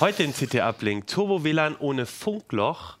Heute in CT Uplink Turbo WLAN ohne Funkloch.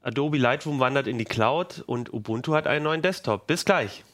Adobe Lightroom wandert in die Cloud und Ubuntu hat einen neuen Desktop. Bis gleich.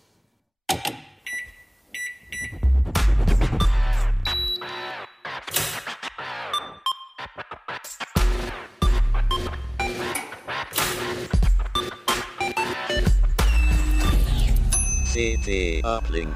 CT Uplink.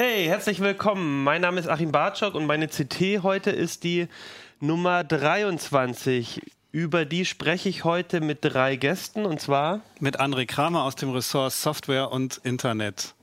Hey, herzlich willkommen. Mein Name ist Achim Bartschok und meine CT heute ist die Nummer 23. Über die spreche ich heute mit drei Gästen und zwar mit André Kramer aus dem Ressort Software und Internet.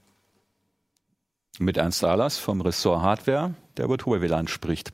Mit Ernst Ahlers vom Ressort Hardware, der über Turbo-WLAN spricht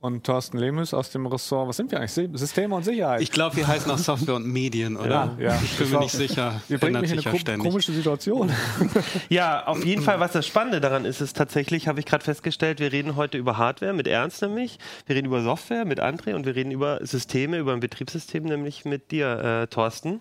und Thorsten Lemus aus dem Ressort, was sind wir eigentlich? Systeme und Sicherheit. Ich glaube, wir heißen auch Software und Medien, oder? Ja, ja. Ich bin mir nicht sicher. Wir bringen mich in eine ko komische Situation. ja, auf jeden Fall, was das Spannende daran ist, ist tatsächlich, habe ich gerade festgestellt, wir reden heute über Hardware mit Ernst nämlich, wir reden über Software mit André und wir reden über Systeme, über ein Betriebssystem, nämlich mit dir, äh, Thorsten.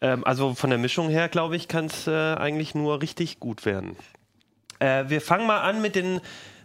Ähm, also von der Mischung her, glaube ich, kann es äh, eigentlich nur richtig gut werden. Äh, wir fangen mal an mit den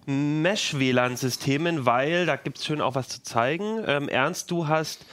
Mesh-WLAN-Systemen, weil da gibt es schön auch was zu zeigen. Ähm, Ernst, du hast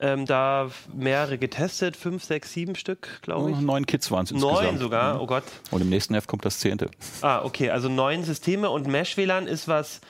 ähm, da mehrere getestet, fünf, sechs, sieben Stück, glaube ich. Oh, neun Kits waren es insgesamt. Neun sogar, mhm. oh Gott. Und im nächsten Heft kommt das zehnte. Ah, okay, also neun Systeme und Mesh-WLAN ist was,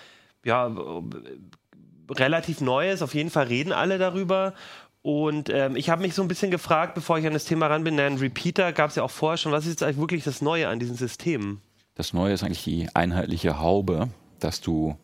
ja, relativ Neues. Auf jeden Fall reden alle darüber. Und ähm, ich habe mich so ein bisschen gefragt, bevor ich an das Thema ran bin, einen Repeater gab es ja auch vorher schon. Was ist jetzt eigentlich wirklich das Neue an diesen Systemen? Das Neue ist eigentlich die einheitliche Haube, dass du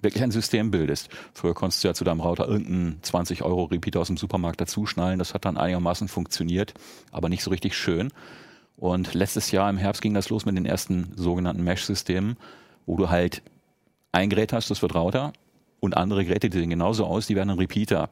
wirklich ein System bildest. Früher konntest du ja zu deinem Router irgendeinen 20 Euro Repeater aus dem Supermarkt dazuschnallen. Das hat dann einigermaßen funktioniert, aber nicht so richtig schön. Und letztes Jahr im Herbst ging das los mit den ersten sogenannten Mesh-Systemen, wo du halt ein Gerät hast, das wird Router, und andere Geräte, die sehen genauso aus, die werden ein Repeater.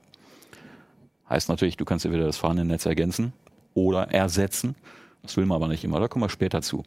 Heißt natürlich, du kannst entweder das vorhandene Netz ergänzen oder ersetzen. Das will man aber nicht immer, da kommen wir später zu.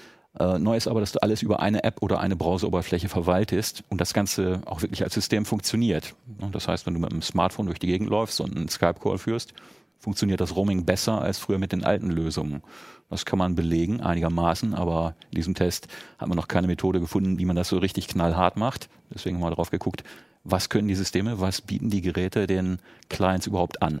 Äh, neu ist aber, dass du alles über eine App oder eine Browseroberfläche verwaltest und das Ganze auch wirklich als System funktioniert. Das heißt, wenn du mit einem Smartphone durch die Gegend läufst und einen Skype-Call führst, funktioniert das Roaming besser als früher mit den alten Lösungen. Das kann man belegen, einigermaßen, aber in diesem Test hat man noch keine Methode gefunden, wie man das so richtig knallhart macht. Deswegen haben wir darauf geguckt, was können die Systeme, was bieten die Geräte den Clients überhaupt an.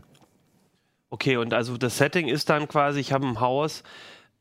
Okay, und also das Setting ist dann quasi, ich habe ein Haus,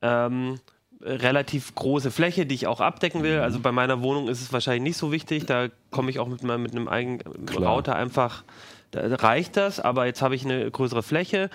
ähm, relativ große Fläche, die ich auch abdecken will. Also bei meiner Wohnung ist es wahrscheinlich nicht so wichtig. Da komme ich auch mit, mit einem eigenen Router einfach, da reicht das. Aber jetzt habe ich eine größere Fläche.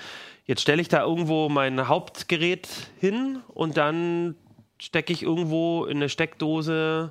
Jetzt stelle ich da irgendwo mein Hauptgerät hin und dann stecke ich irgendwo in eine Steckdose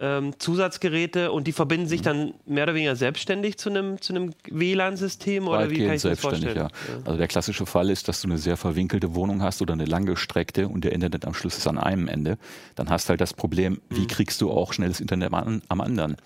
ähm, Zusatzgeräte und die verbinden sich mhm. dann mehr oder weniger selbstständig zu einem, zu einem WLAN-System oder wie kann ich das vorstellen? Ja. Also der klassische Fall ist, dass du eine sehr verwinkelte Wohnung hast oder eine langgestreckte und der Internetanschluss ist an einem Ende. Dann hast du halt das Problem, wie mhm. kriegst du auch schnelles Internet am, am anderen?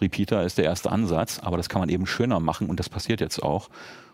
Repeater ist der erste Ansatz, aber das kann man eben schöner machen und das passiert jetzt auch.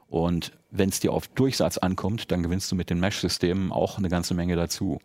Und wenn es dir auf Durchsatz ankommt, dann gewinnst du mit den Mesh-Systemen auch eine ganze Menge dazu.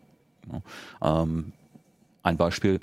Ähm, ein Beispiel,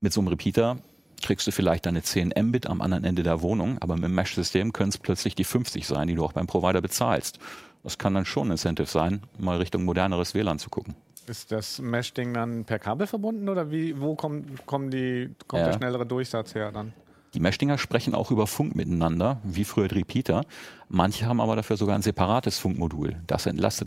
mit so einem Repeater kriegst du vielleicht deine 10 Mbit am anderen Ende der Wohnung, aber mit dem Mesh-System können es plötzlich die 50 sein, die du auch beim Provider bezahlst. Das kann dann schon ein Incentive sein, mal Richtung moderneres WLAN zu gucken. Ist das Mesh-Ding dann per Kabel verbunden oder wie, wo kommt, kommen die, kommt ja. der schnellere Durchsatz her dann? Die Mesh-Dinger sprechen auch über Funk miteinander, wie früher die Repeater. Manche haben aber dafür sogar ein separates Funkmodul. Das entlastet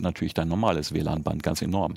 natürlich dein normales WLAN-Band ganz enorm.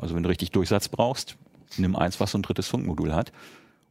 Also wenn du richtig Durchsatz brauchst, nimm eins, was so ein drittes Funkmodul hat.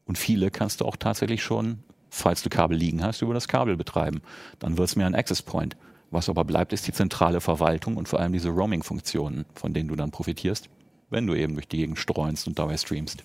Und viele kannst du auch tatsächlich schon, falls du Kabel liegen hast, über das Kabel betreiben. Dann wird es mehr ein Access Point. Was aber bleibt, ist die zentrale Verwaltung und vor allem diese Roaming-Funktionen, von denen du dann profitierst, wenn du eben durch die Gegend streunst und dabei streamst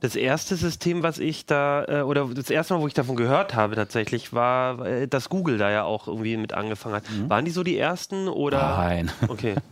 das erste System, was ich da, äh, oder das erste Mal, wo ich davon gehört habe tatsächlich, war, äh, dass Google da ja auch irgendwie mit angefangen hat. Mhm. Waren die so die ersten oder? Nein. Okay.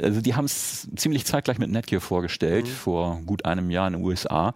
Also die haben es ziemlich zeitgleich mit Netgear vorgestellt, mhm. vor gut einem Jahr in den USA.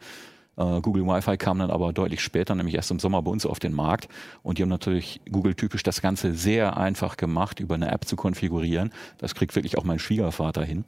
Äh, Google Wi-Fi kam dann aber deutlich später, nämlich erst im Sommer bei uns auf den Markt. Und die haben natürlich Google-typisch das Ganze sehr einfach gemacht, über eine App zu konfigurieren. Das kriegt wirklich auch mein Schwiegervater hin.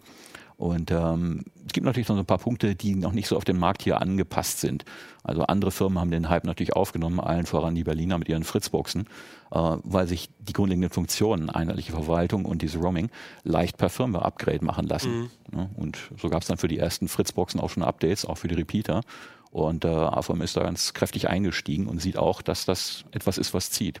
Und ähm, es gibt natürlich noch so ein paar Punkte, die noch nicht so auf den Markt hier angepasst sind. Also andere Firmen haben den Hype natürlich aufgenommen, allen voran die Berliner mit ihren Fritzboxen, äh, weil sich die grundlegenden Funktionen, einheitliche Verwaltung und diese Roaming, leicht per Firmware-Upgrade machen lassen. Mhm. Ja, und so gab es dann für die ersten Fritzboxen auch schon Updates, auch für die Repeater. Und äh, AFM ist da ganz kräftig eingestiegen und sieht auch, dass das etwas ist, was zieht.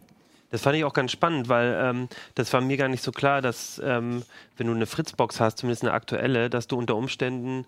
Das fand ich auch ganz spannend, weil ähm, das war mir gar nicht so klar, dass ähm, wenn du eine Fritzbox hast, zumindest eine aktuelle, dass du unter Umständen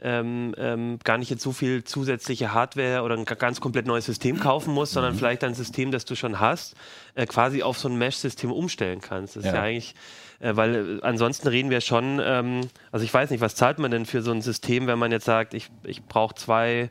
ähm, ähm, gar nicht jetzt so viel zusätzliche Hardware oder ein ga- ganz komplett neues System kaufen musst, sondern Mhm. vielleicht ein System, das du schon hast, äh, quasi auf so ein Mesh-System umstellen kannst. Das ist Ja. ja eigentlich, äh, weil äh, ansonsten reden wir schon, ähm, also ich weiß nicht, was zahlt man denn für so ein System, wenn man jetzt sagt, ich, ich brauche zwei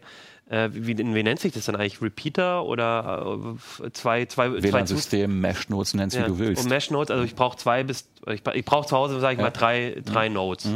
äh, wie, wie wie nennt sich das dann eigentlich? Repeater oder äh, zwei, zwei, WLAN-System, Mesh-Nodes, nenn's wie ja, du willst. Und Mesh Nodes, also ich brauche zwei bis, ich, ich brauche zu Hause, sage ich Ja. Mhm. mal, drei, drei Nodes.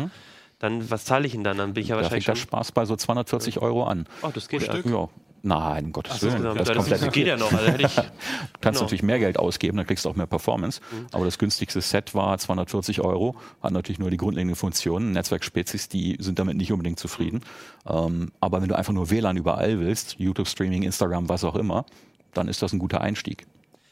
Dann, was zahle ich denn dann? Dann bin ich ja da wahrscheinlich fängt der. Spaß bei so 240 Euro an. Oh, das geht ja. Ja. Nein, um Gottes Willen. Das, Das, das, geht ja noch. Also hätte ich, Du kannst Genau. Mhm. natürlich mehr Geld ausgeben, dann kriegst du auch mehr Performance. Aber das günstigste Set war 240 Euro, hat natürlich nur die grundlegenden Funktionen. Netzwerkspezies, die sind damit nicht unbedingt zufrieden. Ähm, aber wenn du einfach nur WLAN überall willst, YouTube-Streaming, Instagram, was auch immer, dann ist das ein guter Einstieg.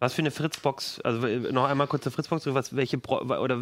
was für eine Fritzbox, also äh, noch einmal kurz zur Fritzbox, was, welche oder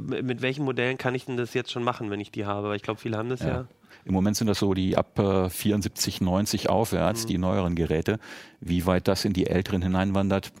mit welchen Modellen kann ich denn das jetzt schon machen, wenn ich die habe? Weil ich glaube, viele haben das ja. Ja. Im Moment sind das so die ab äh, 74, 90 Mhm. aufwärts, die neueren Geräte. Wie weit das in die älteren hineinwandert,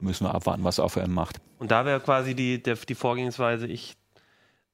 müssen wir abwarten, was AVM macht. Und da wäre quasi die, der, die Vorgehensweise, ich,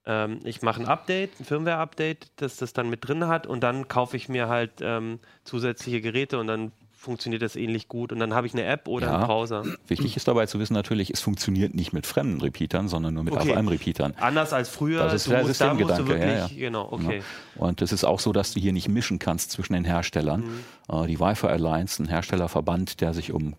ähm, ich mache ein Update, ein Firmware-Update, das das dann mit drin hat und dann kaufe ich mir halt ähm, zusätzliche Geräte und dann funktioniert das ähnlich gut und dann habe ich eine App oder Ja. einen Browser. Wichtig ist dabei zu wissen natürlich, es funktioniert nicht mit fremden Repeatern, sondern nur mit Okay. AVM-Repeatern. Anders als früher, Das ist der da Systemgedanke, ja, ja. genau, okay. Und es ist auch so, dass du hier nicht mischen kannst zwischen den Herstellern. Mhm. Äh, die Wi-Fi Alliance, ein Herstellerverband, der sich um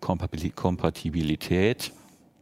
Kompatibilität,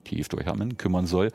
tief durchhaben, kümmern soll,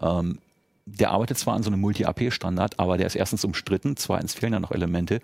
ähm, der arbeitet zwar an so einem Multi-AP-Standard, aber der ist erstens umstritten, zweitens fehlen ja noch Elemente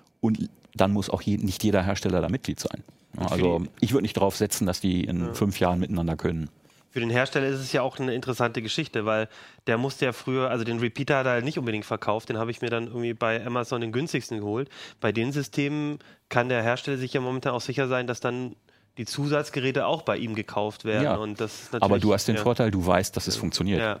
und dann muss auch je, nicht jeder Hersteller da Mitglied sein. Ja, also ich würde nicht darauf setzen, dass die in fünf Jahren miteinander können. Für den Hersteller ist es ja auch eine interessante Geschichte, weil der musste ja früher, also den Repeater hat er halt nicht unbedingt verkauft, den habe ich mir dann irgendwie bei Amazon den günstigsten geholt. Bei den Systemen kann der Hersteller sich ja momentan auch sicher sein, dass dann die Zusatzgeräte auch bei ihm gekauft werden. Ja. Und das Aber du hast den ja. Vorteil, du weißt, dass es funktioniert. Ja,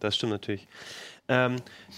das stimmt natürlich. Ähm,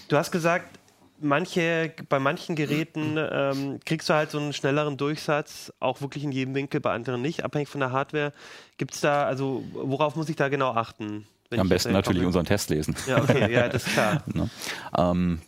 du hast gesagt, manche, bei manchen Geräten ähm, kriegst du halt so einen schnelleren Durchsatz, auch wirklich in jedem Winkel, bei anderen nicht, abhängig von der Hardware. Gibt es da, also worauf muss ich da genau achten? Am besten natürlich komme? unseren Test lesen. Ja, okay, ja, das ist klar. Ne? Ähm,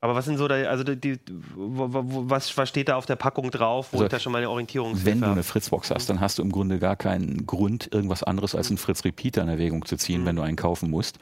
Aber was sind so da, also die, die, was, was steht da auf der Packung drauf, wo Also, ich da schon mal eine Orientierung Wenn du eine Fritzbox hast, dann hast du im Grunde gar keinen Grund, irgendwas anderes als einen Fritz Repeater in Erwägung zu ziehen, wenn du einen kaufen musst.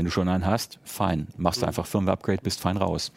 Wenn du schon einen hast, fein. Machst du einfach Firmware-Upgrade, bist fein raus.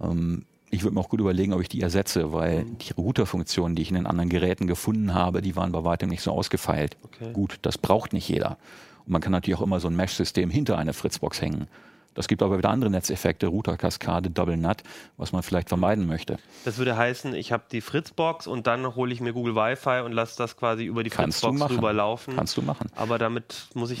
Ähm, ich würde mir auch gut überlegen, ob ich die ersetze, weil die Routerfunktionen, die ich in den anderen Geräten gefunden habe, die waren bei weitem nicht so ausgefeilt. Okay. Gut, das braucht nicht jeder. Und man kann natürlich auch immer so ein Mesh-System hinter eine Fritzbox hängen. Das gibt aber wieder andere Netzeffekte, Routerkaskade, Double Nut, was man vielleicht vermeiden möchte. Das würde heißen, ich habe die Fritzbox und dann hole ich mir Google Wi-Fi und lasse das quasi über die Kannst Fritzbox rüberlaufen. Kannst du machen. Aber damit muss ich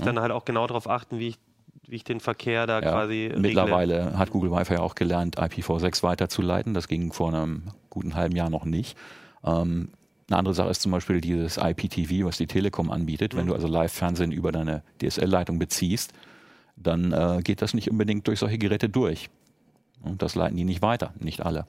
dann halt auch genau darauf achten, wie ich, wie ich den Verkehr da Ja, quasi regle. mittlerweile hat Google Wi-Fi auch gelernt, IPv6 weiterzuleiten. Das ging vor einem guten halben Jahr noch nicht. Ähm, eine andere Sache ist zum Beispiel dieses IPTV, was die Telekom anbietet. Mhm. Wenn du also Live-Fernsehen über deine DSL-Leitung beziehst, dann äh, geht das nicht unbedingt durch solche Geräte durch. Und das leiten die nicht weiter, nicht alle.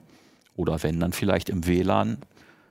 Oder wenn, dann vielleicht im WLAN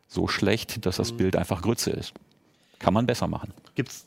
so schlecht, dass Mhm. das Bild einfach Grütze ist. Kann man besser machen. Gibt's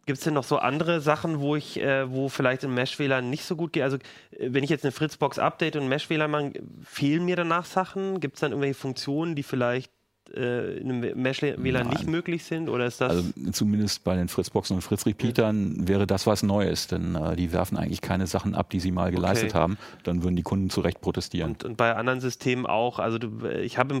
Gibt es denn noch so andere Sachen, wo ich, äh, wo vielleicht im Mesh-WLAN nicht so gut geht? Also äh, wenn ich jetzt eine Fritzbox update und ein Mesh-WLAN mache, fehlen mir danach Sachen? Gibt es dann irgendwelche Funktionen, die vielleicht äh, in einem Mesh-WLAN nicht möglich sind? Oder ist das Also zumindest bei den Fritzboxen und Fritz-Repeatern wäre das was Neues, denn äh, die werfen eigentlich keine Sachen ab, die sie mal geleistet Okay. haben. Dann würden die Kunden zu Recht protestieren. und, und bei anderen Systemen auch? Also du, ich habe im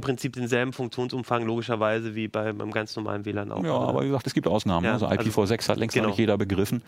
Prinzip denselben Funktionsumfang logischerweise wie bei, beim ganz normalen WLAN auch. ja, oder? aber wie gesagt, es gibt Ausnahmen. Ja, also also- IPv6 hat längst genau. noch nicht jeder begriffen.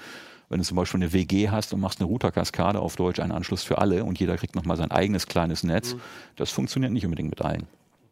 Wenn du zum Beispiel eine WG hast und machst eine Routerkaskade auf Deutsch, einen Anschluss für alle und jeder kriegt nochmal sein eigenes kleines Netz, Mhm. das funktioniert nicht unbedingt mit allen.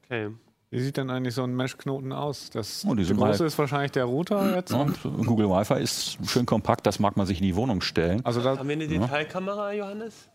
okay. Wie sieht denn eigentlich so ein Mesh-Knoten aus? Das Oh, große ist wahrscheinlich der Router jetzt. Ja, Und, Google Wi-Fi ist schön kompakt, das mag man sich in die Wohnung stellen. also, da, Haben wir eine Detailkamera, Johannes?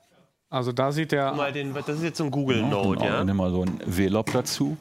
also da sieht der. Mal den, das ist jetzt so ein Google Ja, Node, genau, ja? Nimm mal so ein VLOP dazu.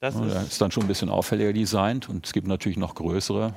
Das Ja, ist, ist dann schon ein bisschen auffälliger designt und es gibt natürlich noch größere.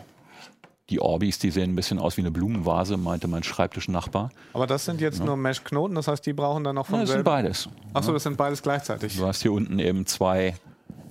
Die Orbis, die sehen ein bisschen aus wie eine Blumenvase, meinte mein Schreibtischnachbar. Aber das sind jetzt nur Mesh-Knoten, das heißt, die brauchen dann auch Ja, von das sind beides. Achso, das sind beides gleichzeitig. Du hast hier unten eben zwei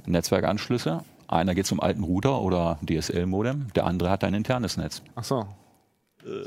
Netzwerkanschlüsse. Einer geht zum alten Router oder DSL-Modem, der andere hat ein internes Netz. Ach so.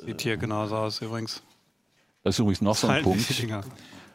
Sieht hier genauso aus übrigens. Das ist übrigens noch so ein Halten Punkt.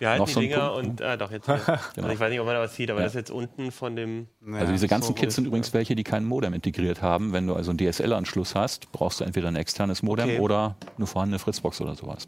Wir halten Noch die so Dinger Punkt, und, ah, doch, jetzt. hier. also ich weiß nicht, ob man da was sieht, aber Ja. das ist jetzt unten von dem. Also diese ganzen so Kits sind übrigens welche, die kein Modem integriert haben. Wenn du also einen DSL-Anschluss hast, brauchst du entweder ein externes Modem Okay. oder eine vorhandene Fritzbox oder sowas.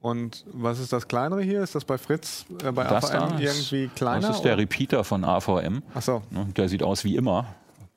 Und was ist das kleinere hier? Ist das bei Fritz, äh, bei Das AVM da ist- irgendwie kleiner? Das ist der? Repeater von AVM. Ach so. Ne, Der sieht aus wie immer,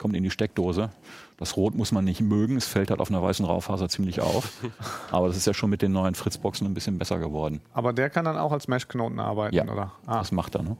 kommt in die Steckdose. Das Rot muss man nicht mögen, es fällt halt auf einer weißen Raufaser ziemlich auf. Aber das ist ja schon mit den neuen Fritzboxen ein bisschen besser geworden. Aber der kann dann auch als Mesh-Knoten arbeiten, Ja, oder? Ah, das macht er. Ne?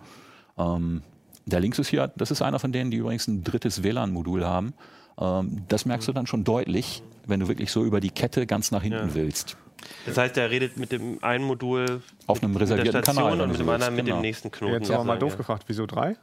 Ähm, der Linksys hier, das ist einer von denen, die übrigens ein drittes WLAN-Modul haben. Ähm, das merkst du dann schon deutlich, wenn du wirklich so über die Kette ganz nach hinten Ja. willst. Das heißt, er redet mit dem einen Modul Auf einem reservierten Station Kanal. und mit dem anderen willst. mit dem Genau. nächsten Knoten. Jetzt aber mal doof ja. gefragt, wieso drei?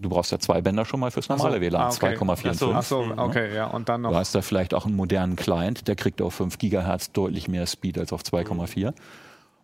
Du brauchst ja zwei Bänder schon mal fürs normale so. WLAN, Ah, okay. 2,45. Ach so, okay, ja. Und dann Du noch. hast da vielleicht auch einen modernen Client, der kriegt auf 5 Gigahertz deutlich mehr Speed als auf 2,4.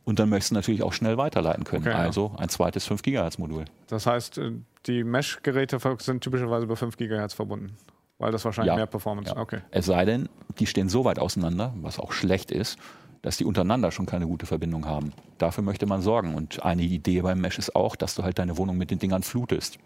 Und dann möchtest du natürlich auch schnell weiterleiten können. Okay, ja. also ein zweites 5 Gigahertz Modul. Das heißt, äh, die Mesh-Geräte sind typischerweise über 5 GHz verbunden. Weil das wahrscheinlich Ja. mehr Performance. Ja. Okay. Es sei denn, die stehen so weit auseinander, was auch schlecht ist, dass die untereinander schon keine gute Verbindung haben. Dafür möchte man sorgen. Und eine Idee beim Mesh ist auch, dass du halt deine Wohnung mit den Dingern flutest.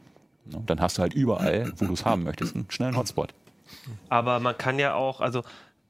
Ne? Dann hast du halt überall, wo du es haben möchtest, einen schnellen Hotspot. Aber man kann ja auch, also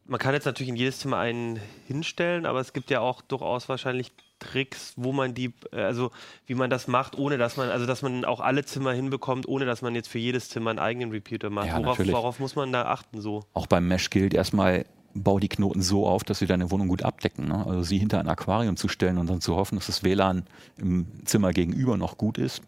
man kann jetzt natürlich in jedes Zimmer einen hinstellen, aber es gibt ja auch durchaus wahrscheinlich Tricks, wo man die, äh, also wie man das macht, ohne dass man, also dass man auch alle Zimmer hinbekommt, ohne dass man jetzt für jedes Zimmer einen eigenen Repeater macht. Ja, worauf, worauf muss man da achten so? Auch beim Mesh gilt erstmal, bau die Knoten so auf, dass sie deine Wohnung gut abdecken. Ne? Also sie hinter ein Aquarium zu stellen und dann zu hoffen, dass das WLAN im Zimmer gegenüber noch gut ist,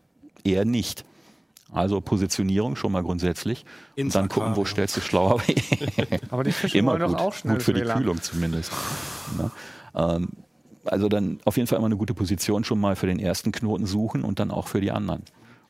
eher nicht. Also Positionierung schon mal grundsätzlich. Ins und dann gucken, wo stellst du schlauer. Aber die Fische immer gut, doch auch schnell gut für die WLAN. Kühlung zumindest. Ne? Ähm, also dann auf jeden Fall immer eine gute Position schon mal für den ersten Knoten suchen und dann auch für die anderen.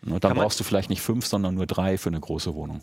Und dann Kann man- brauchst du vielleicht nicht fünf, sondern nur drei für eine große Wohnung.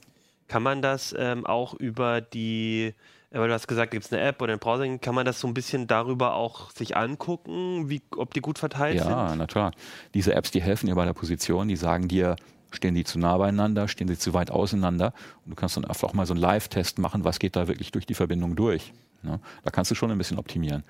Kann man das ähm, auch über die, äh, weil du hast gesagt, gibt es eine App oder ein Browser, kann man das so ein bisschen darüber auch sich angucken, wie, ob die gut verteilt Ja, sind? na klar. Diese Apps, die helfen dir bei der Position, die sagen dir, stehen die zu nah beieinander, stehen sie zu weit auseinander. Und du kannst dann einfach auch mal so einen Live-Test machen, was geht da wirklich durch die Verbindung durch. Ne? Da kannst du schon ein bisschen optimieren.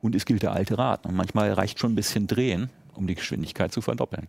Und es gilt der alte Rat. Und manchmal reicht schon ein bisschen drehen, um die Geschwindigkeit zu verdoppeln.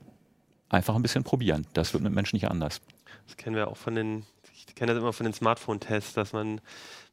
Einfach ein bisschen probieren. Das wird mit Menschen nicht anders. Das kennen wir auch von den, ich kenne das immer von den Smartphone-Tests, dass man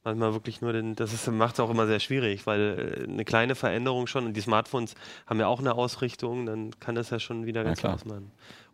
manchmal wirklich nur den, das macht es auch immer sehr schwierig, weil äh, eine kleine Veränderung schon, und die Smartphones haben ja auch eine Ausrichtung, dann kann das ja schon wieder ganz klar. ausmachen.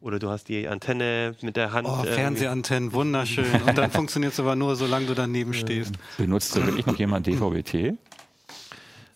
Oder du hast die Antenne mit der Hand. Oh, äh, Fernsehantennen, wunderschön. Und dann funktioniert es aber nur, solange du daneben stehst. Benutzt da wirklich noch jemand DVB-T?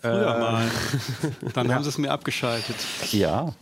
Früher Äh, mal. Dann haben sie es mir abgeschaltet. Ja.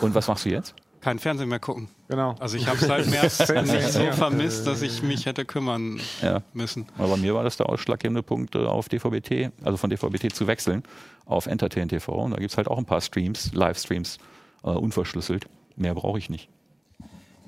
Und was machst du jetzt? Kein Fernsehen mehr gucken. Genau. Also ich habe seit März nicht so Ja. vermisst, dass ich mich hätte kümmern Ja. müssen. Aber bei mir war das der ausschlaggebende Punkt, äh, auf DVB-T, also von DVB-T zu wechseln auf Entertain TV. Und da gibt es halt auch ein paar Streams, Livestreams, äh, unverschlüsselt. Mehr brauche ich nicht.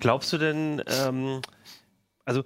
Glaubst du denn, ähm, also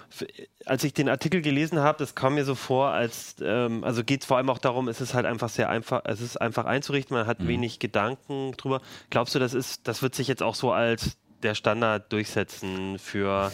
als ich den Artikel gelesen habe, das kam mir so vor, als ähm, also geht es vor allem auch darum, es ist halt einfach sehr einfach, es ist einfach einzurichten, man Mhm. hat wenig Gedanken drüber. Glaubst du, das ist, das wird sich jetzt auch so als der Standard durchsetzen für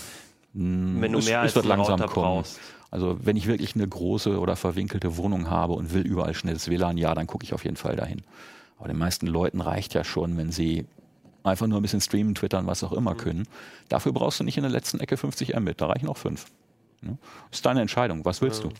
wenn du Es- mehr es als wird einen langsam Router kommen. brauchst? Also wenn ich wirklich eine große oder verwinkelte Wohnung habe und will überall schnelles WLAN, ja, dann gucke ich auf jeden Fall dahin. Aber den meisten Leuten reicht ja schon, wenn sie einfach nur ein bisschen streamen, twittern, was auch Mhm. immer können. Dafür brauchst du nicht in der letzten Ecke 50 Mbit, da reichen auch 5. Ne? Ist deine Entscheidung, was willst du?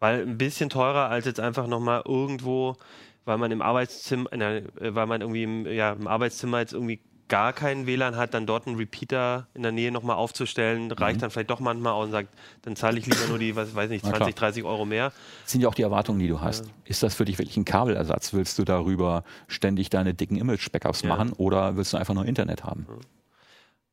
Weil ein bisschen teurer als jetzt einfach nochmal irgendwo, weil man im Arbeitszimmer, äh, weil man irgendwie im, ja, im Arbeitszimmer jetzt irgendwie gar keinen WLAN hat, dann dort einen Repeater in der Nähe nochmal aufzustellen, reicht dann vielleicht doch manchmal aus und sagt, dann zahle ich lieber nur die, was weiß nicht, Na 20, klar. 30 Euro mehr. Das sind ja auch die Erwartungen, die du hast. Ist das für dich wirklich ein Kabelersatz? Willst du darüber ständig deine dicken Image-Backups Ja. machen oder willst du einfach nur Internet haben?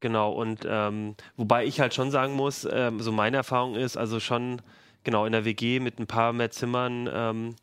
Genau, und ähm, wobei ich halt schon sagen muss, ähm, so meine Erfahrung ist, also schon, genau, in der WG mit ein paar mehr Zimmern ähm,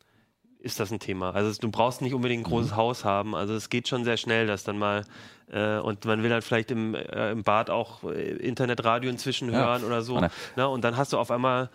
ist das ein Thema. Also du brauchst nicht unbedingt ein großes Haus haben. Also es geht schon sehr schnell, dass dann mal, äh, und man will dann vielleicht im, äh, im Bad auch äh, Internetradio inzwischen Ja. hören oder so. Ne? Und dann hast du auf einmal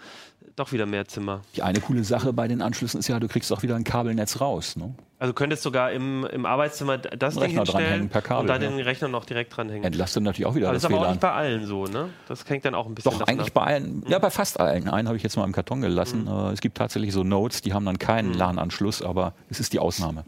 doch wieder mehr Zimmer. Die eine coole Sache bei den Anschlüssen ist ja, du kriegst auch wieder ein Kabelnetz raus. Ne? Also könntest sogar im, im Arbeitszimmer das Ding Rechner dranhängen per Kabel, und dann ja. den Rechner noch direkt dranhängen. Entlastet natürlich auch wieder aber das ist aber auch nicht bei allen so, ne? Das hängt dann auch ein bisschen Doch, eigentlich ab. bei allen, ja, bei fast allen. Einen habe ich jetzt mal im Karton gelassen. Äh, Es gibt tatsächlich so Nodes, die haben dann keinen LAN-Anschluss, aber es ist die Ausnahme.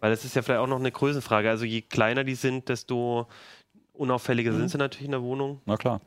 Weil das ist ja vielleicht auch noch eine Größenfrage. Also je kleiner die sind, desto unauffälliger Mhm. sind sie natürlich in der Wohnung. Na klar.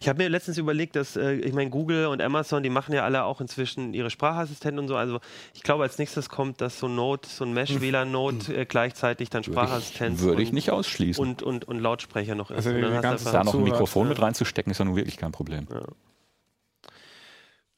Ich habe mir letztens überlegt, dass, äh, ich meine, Google und Amazon, die machen ja alle auch inzwischen ihre Sprachassistenten und so. Also ich glaube, als nächstes kommt, dass so ein Node, so ein Mesh-WLAN-Node äh, gleichzeitig dann Würde ich, würde ich und, nicht ausschließen. und, und, und Lautsprecher noch ist. Also und dann hast da noch ein Mikrofon ja. mit reinzustecken, ist ja nun wirklich kein Problem.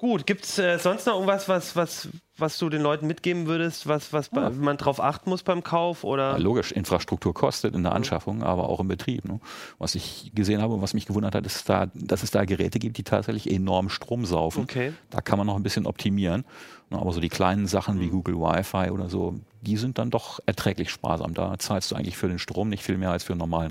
Gut, gibt es äh, sonst noch irgendwas, was, was, was du den Leuten mitgeben würdest, was, was bei- man drauf achten muss beim Kauf? Oder? Ja, logisch, Infrastruktur kostet in Mhm. der Anschaffung, aber auch im Betrieb. Ne? Was ich gesehen habe und was mich gewundert hat, ist, da, dass es da Geräte gibt, die tatsächlich enorm Strom saufen. Okay. Da kann man noch ein bisschen optimieren. Ne, Aber so die kleinen Sachen Mhm. wie Google Wi-Fi oder so, die sind dann doch erträglich sparsam. Da zahlst du eigentlich für den Strom nicht viel mehr als für einen normalen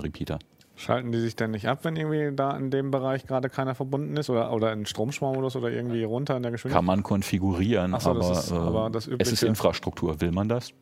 Repeater. Schalten die sich denn nicht ab, wenn irgendwie da in dem Bereich gerade keiner verbunden ist oder, oder in Stromsparmodus oder irgendwie runter in der Geschwindigkeit? Kann man konfigurieren, so, das aber, ist aber äh, das es ist Infrastruktur. Will man das?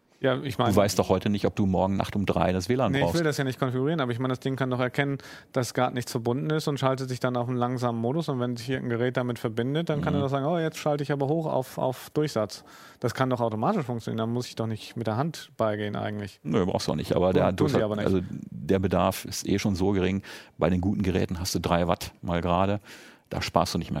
Ja, ich meine, Du weißt doch heute nicht, ob du morgen Nacht um drei das WLAN nee, ich brauchst. will das ja nicht konfigurieren, aber ich meine, das Ding kann doch erkennen, dass gerade nichts verbunden ist und schaltet sich dann auf einen langsamen Modus und wenn sich hier ein Gerät damit verbindet, dann kann Mhm. er doch sagen, oh, jetzt schalte ich aber hoch auf, auf Durchsatz. Das kann doch automatisch funktionieren, da muss ich doch nicht mit der Hand beigehen eigentlich. Nö, brauchst du auch nicht. Aber der, Tun du, sie aber nicht. Also der Bedarf ist eh schon so gering. Bei den guten Geräten hast du drei Watt mal gerade. Da sparst du nicht mehr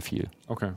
viel. Okay.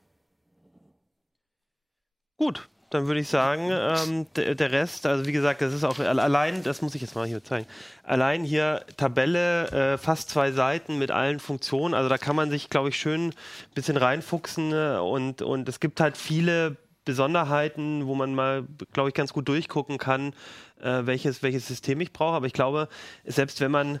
Gut, dann würde ich sagen, ähm, der, Rest, also wie gesagt, das ist auch alle- allein, das muss ich jetzt mal hier zeigen, allein hier Tabelle, äh, fast zwei Seiten mit allen Funktionen, also da kann man sich, glaube ich, schön ein bisschen reinfuchsen äh, und, und es gibt halt viele Besonderheiten, wo man mal, glaube ich, ganz gut durchgucken kann, äh, welches, welches System ich brauche, aber ich glaube, selbst wenn man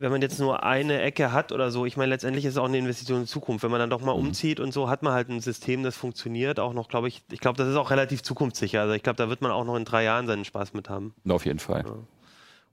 wenn man jetzt nur eine Ecke hat oder so, ich meine, letztendlich ist es auch eine Investition in die Zukunft. Wenn man dann doch mal umzieht und so, hat man halt ein System, das funktioniert. Auch noch, glaube ich, ich glaube, das ist auch relativ zukunftssicher. Also ich glaube, da wird man auch noch in drei Jahren seinen Spaß mit haben. Auf jeden Fall.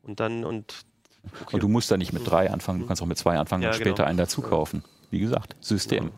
Und dann, und Und du musst da nicht mit drei anfangen, du kannst auch mit zwei anfangen Ja, und später genau. einen dazu kaufen. Wie gesagt, System.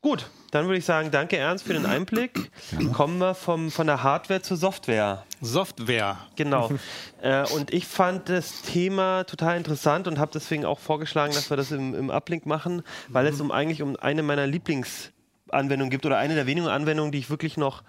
gut, dann würde ich sagen, danke Ernst für den Einblick. Kommen wir vom, von der Hardware zur Software. Software. Genau. äh, und ich fand das Thema total interessant und habe deswegen auch vorgeschlagen, dass wir das im, im Uplink machen, weil es um eigentlich um eine meiner Lieblingsanwendungen gibt oder eine der wenigen Anwendungen, die ich wirklich noch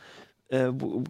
äh,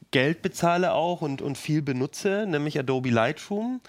Geld bezahle auch und, und viel benutze, nämlich Adobe Lightroom,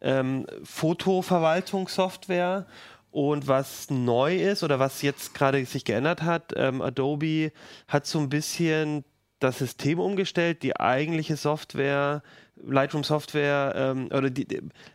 ähm, Fotoverwaltungssoftware. Und was neu ist oder was jetzt gerade sich geändert hat, ähm, Adobe hat so ein bisschen das System umgestellt, die eigentliche Software, Lightroom Software, ähm, oder die,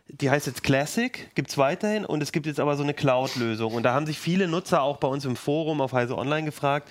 die heißt jetzt Classic, gibt es weiterhin und es gibt jetzt aber so eine Cloud-Lösung. Und da haben sich viele Nutzer auch bei uns im Forum auf Heise Online gefragt,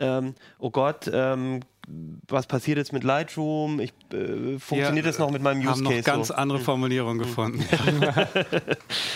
ähm, oh Gott, ähm, was passiert jetzt mit Lightroom? Ich, äh, funktioniert Wir, das noch mit meinem Use haben noch Case? ganz so? andere Formulierungen gefunden.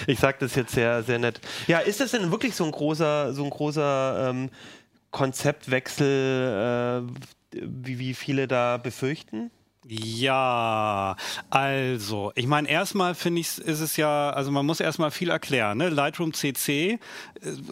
Ich sage das jetzt sehr, sehr nett. Ja, ist das denn wirklich so ein großer, so ein großer ähm, Konzeptwechsel, äh, wie, wie viele da befürchten? Ja, also, ich meine, erstmal finde ich, ist es ja, also man muss erstmal viel erklären. Ne? Lightroom CC äh,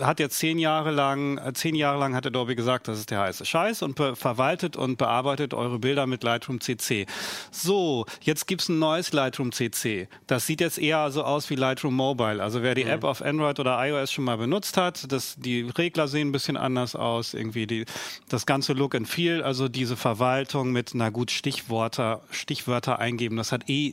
hat jetzt zehn Jahre lang, äh, zehn Jahre lang hat Adobe gesagt, das ist der heiße Scheiß und verwaltet und bearbeitet eure Bilder mit Lightroom CC. So, jetzt gibt's ein neues Lightroom CC. Das sieht jetzt eher so aus wie Lightroom Mobile. Also wer die App auf Android oder iOS schon mal benutzt hat, das, die Regler sehen ein bisschen anders aus, irgendwie die, das ganze Look and Feel, also diese Verwaltung mit, na gut, Stichworte, Stichwörter eingeben, das hat eh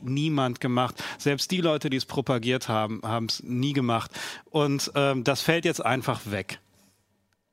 niemand gemacht. Selbst die Leute, die es propagiert haben, haben es nie gemacht. Und ähm, das fällt jetzt einfach weg.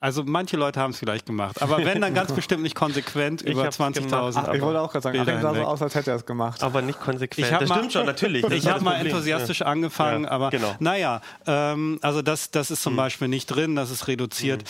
Also manche Leute haben es vielleicht gemacht, aber wenn dann ganz bestimmt nicht konsequent über hab's gemacht. 20.000. Ach, Ich wollte auch gerade sagen, Bilder Achim sah so aus, als hätte er es gemacht. Aber nicht konsequent. Ich das mal- stimmt schon, natürlich. Ich habe mal enthusiastisch angefangen, Ja, aber genau. naja, ähm, also das, das ist zum Beispiel nicht drin, das ist reduziert.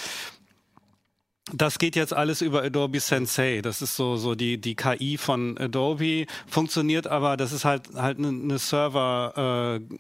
Das geht jetzt alles über Adobe Sensei. Das ist so, so die, die KI von Adobe. Funktioniert aber, das ist halt, halt eine, eine Server, äh,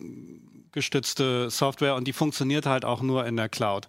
gestützte Software und die funktioniert halt auch nur in der Cloud.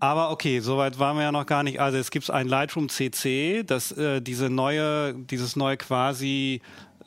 Aber okay, soweit waren wir ja noch gar nicht. Also es gibt ein Lightroom CC, das äh, diese neue, dieses neue quasi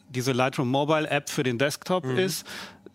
diese Lightroom Mobile App für den Desktop ist.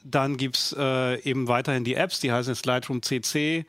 Dann gibt's äh, eben weiterhin die Apps, die heißen jetzt Lightroom CC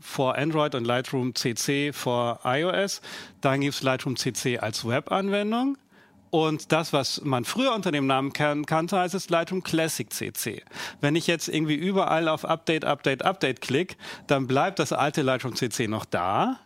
for Android und Lightroom CC for iOS. Dann gibt es Lightroom CC als Webanwendung. Und das, was man früher unter dem Namen kan kannte, heißt es Lightroom Classic CC. Wenn ich jetzt irgendwie überall auf Update, Update, Update klicke, dann bleibt das alte Lightroom CC noch da.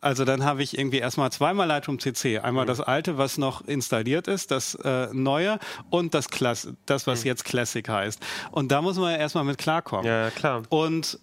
Also dann habe ich irgendwie erstmal zweimal Lightroom CC. Einmal Mhm. das alte, was noch installiert ist, das äh, neue und das, Klass das was jetzt Classic heißt. Und da muss man ja erstmal mit klarkommen. Mhm. Ja, klar. Und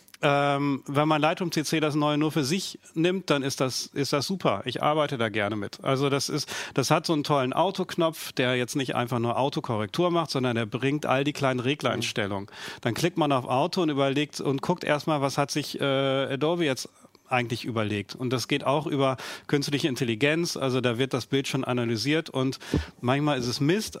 ähm, wenn man Lightroom CC das neue nur für sich nimmt, dann ist das, ist das super. Ich arbeite da gerne mit. Also das ist, das hat so einen tollen Autoknopf, der jetzt nicht einfach nur Autokorrektur macht, sondern der bringt all die kleinen Reglereinstellungen. Dann klickt man auf Auto und überlegt und guckt erstmal, was hat sich äh, Adobe jetzt eigentlich überlegt. Und das geht auch über künstliche Intelligenz. Also da wird das Bild schon analysiert und manchmal ist es Mist,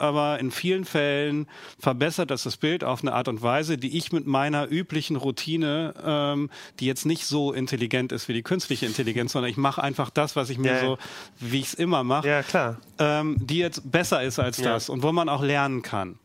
aber in vielen Fällen verbessert das das Bild auf eine Art und Weise, die ich mit meiner üblichen Routine, ähm, die jetzt nicht so intelligent ist wie die künstliche Intelligenz, sondern ich mache einfach das, was ich mir Ja, so, wie ich es immer mache, Ja, klar. ähm, die jetzt besser ist als Ja. das und wo man auch lernen kann.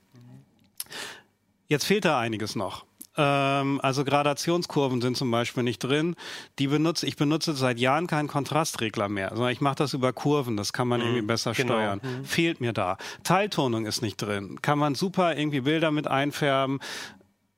Jetzt fehlt da einiges noch. Ähm, also Gradationskurven sind zum Beispiel nicht drin. Die benutze ich benutze seit Jahren keinen Kontrastregler mehr, sondern ich mache das über Kurven. Das kann man irgendwie besser genau. steuern. Fehlt mir da. Teiltonung ist nicht drin. Kann man super irgendwie Bilder mit einfärben.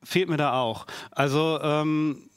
Fehlt mir da auch. Also ähm,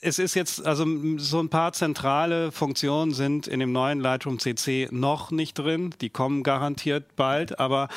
es ist jetzt, also so ein paar zentrale Funktionen sind in dem neuen Lightroom CC noch nicht drin. Die kommen garantiert bald, aber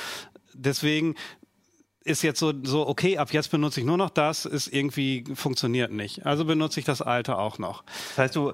deswegen ist jetzt so, so, okay, ab jetzt benutze ich nur noch das, ist irgendwie, funktioniert nicht. Also benutze ich das alte auch noch. Das heißt, du,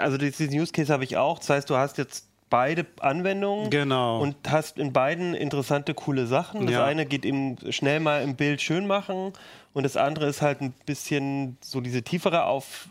also diesen Use Case habe ich auch. Das heißt, du hast jetzt beide Anwendungen Genau. und hast in beiden interessante, coole Sachen. Das Ja. eine geht eben schnell mal im Bild schön machen und das andere ist halt ein bisschen so diese tiefere auf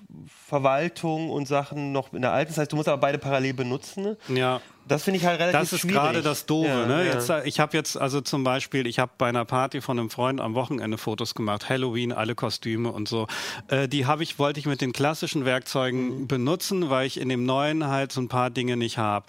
Verwaltung und Sachen noch in der alten. Das heißt, du musst aber beide parallel benutzen. Ja. Das finde ich halt relativ Das ist schwierig. gerade das Doofe. Ja, ne? ja. Jetzt, äh, ich habe jetzt also zum Beispiel, ich habe bei einer Party von einem Freund am Wochenende Fotos gemacht, Halloween, alle Kostüme und so. Äh, die habe ich, wollte ich mit den klassischen Werkzeugen Mhm. benutzen, weil ich in dem neuen halt so ein paar Dinge nicht habe.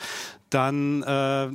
Dann äh,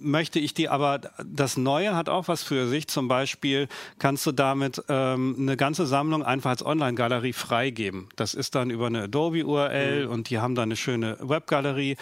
möchte ich die, aber das Neue hat auch was für sich. Zum Beispiel kannst du damit ähm, eine ganze Sammlung einfach als Online-Galerie freigeben. Das ist dann über eine Adobe-URL und die haben da eine schöne Webgalerie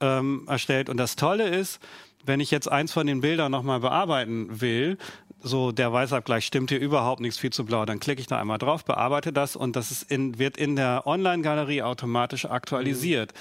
ähm, erstellt. Und das Tolle ist, wenn ich jetzt eins von den Bildern nochmal bearbeiten will, so der Weißabgleich stimmt hier überhaupt nichts, viel zu blau, dann klicke ich da einmal drauf, bearbeite das und das ist in, wird in der Online-Galerie automatisch aktualisiert.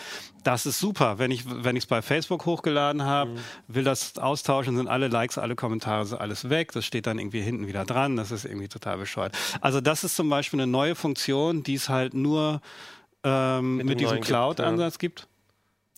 Das ist super. Wenn ich wenn ich es bei Facebook hochgeladen habe, will das austauschen, sind alle Likes, alle Kommentare, sind alles weg. Das steht dann irgendwie hinten wieder dran. Das ist irgendwie total bescheuert. Also das ist zum Beispiel eine neue Funktion, die es halt nur ähm, mit, dem diesem neuen gibt, Cloud-Ansatz gibt.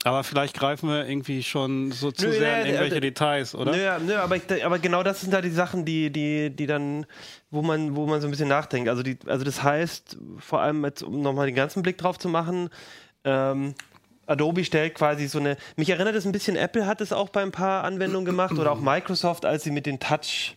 Aber vielleicht greifen wir irgendwie schon so zu Nö, sehr in ja, irgendwelche äh, Details, oder? Nö, nö aber, ich, aber genau das sind da die Sachen, die, die, die dann, wo man, wo man so ein bisschen nachdenkt. Also, die, also das heißt, vor allem jetzt, um nochmal den ganzen Blick drauf zu machen, ähm, Adobe stellt quasi so eine. Mich erinnert es ein bisschen, Apple hat es auch bei ein paar Anwendungen gemacht oder auch Microsoft, als sie mit den Touch.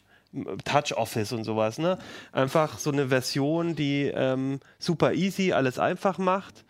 Touch Office und sowas, ne? Einfach so eine Version, die ähm, super easy alles einfach macht,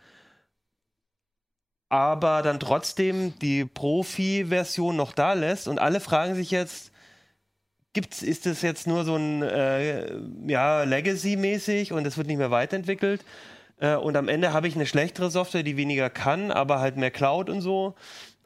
aber dann trotzdem die Profi-Version noch da lässt und alle fragen sich jetzt, gibt's, ist das jetzt nur so ein äh, ja, Legacy-mäßig und es wird nicht mehr weiterentwickelt? Äh, und am Ende habe ich eine schlechtere Software, die weniger kann, aber halt mehr Cloud und so.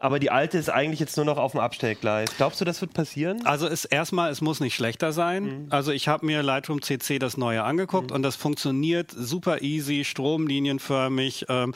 Aber die alte ist eigentlich jetzt nur noch auf dem Abstellgleis. Glaubst du, das wird passieren? Also ist erstmal, es muss nicht schlechter sein. Also ich habe mir Lightroom CC das neue angeguckt und das funktioniert super easy, stromlinienförmig. Ähm,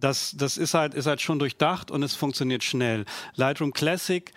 das, das ist halt, ist halt schon durchdacht und es funktioniert schnell. Lightroom Classic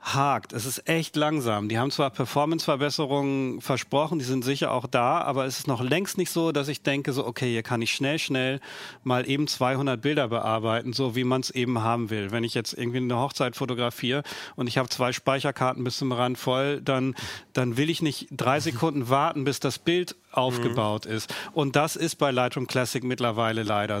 hakt. Es ist echt langsam. Die haben zwar Performance-Verbesserungen versprochen, die sind sicher auch da, aber es ist noch längst nicht so, dass ich denke, so, okay, hier kann ich schnell, schnell mal eben 200 Bilder bearbeiten, so wie man es eben haben will. Wenn ich jetzt irgendwie eine Hochzeit fotografiere und ich habe zwei Speicherkarten bis zum Rand voll, dann, dann will ich nicht drei Sekunden warten, bis das Bild aufgebaut ist. Und das ist bei Lightroom Classic mittlerweile leider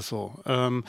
so. Ähm,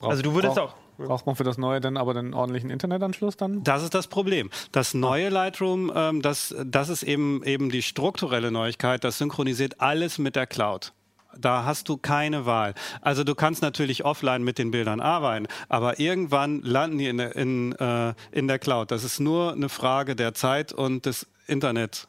Also du würdest auch. Braucht man für das Neue dann aber den ordentlichen Internetanschluss dann? Das ist das Problem. Das neue Lightroom, ähm, das, das ist eben, eben die strukturelle Neuigkeit, das synchronisiert alles mit der Cloud. Da hast du keine Wahl. Also du kannst natürlich offline mit den Bildern arbeiten, aber irgendwann landen die in der, in, äh, in der Cloud. Das ist nur eine Frage der Zeit und des Internet.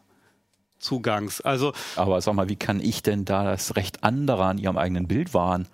Zugangs. Also Aber sag mal, wie kann ich denn da das Recht anderer an ihrem eigenen Bild wahren?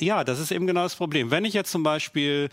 Ja, das ist eben genau das Problem. Wenn ich jetzt zum Beispiel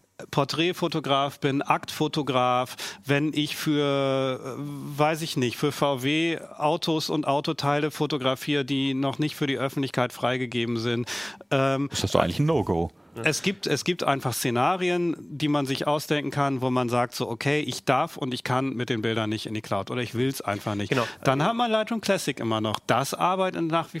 Porträtfotograf bin, Aktfotograf, wenn ich für, äh, weiß ich nicht, für VW Autos und Autoteile fotografiere, die noch nicht für die Öffentlichkeit freigegeben sind. Ähm, Ist das doch eigentlich ein No-Go? Es gibt, es gibt einfach Szenarien, die man sich ausdenken kann, wo man sagt so, okay, ich darf und ich kann mit den Bildern nicht in die Cloud oder ich will es einfach nicht. Genau. Dann hat man Lightroom Classic immer noch. Das arbeitet nach wie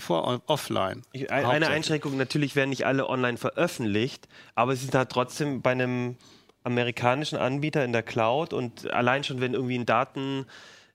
vor offline. Ich, ein- eine. Einschränkung, natürlich werden nicht alle online veröffentlicht, aber sie sind halt trotzdem bei einem amerikanischen Anbieter in der Cloud und allein schon, wenn irgendwie ein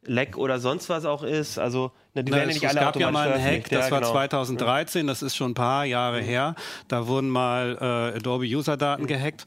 Datenleck oder sonst was auch ist, also ne, die Na, werden ja es, nicht es alle gab ja automatisch mal einen Hack, das ja, war genau. 2013, das ist schon ein paar Jahre her. Da wurden mal äh, Adobe User-Daten gehackt.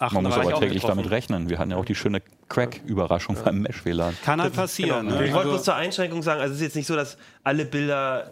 Man muss 38 aber auch täglich getroffen. damit rechnen. Wir hatten ja auch die schöne Crack-Überraschung beim Mesh-WLAN. Kann halt passieren. Genau. ne? Ich wollte Also- bloß zur Einschränkung sagen, also es ist jetzt nicht so, dass alle Bilder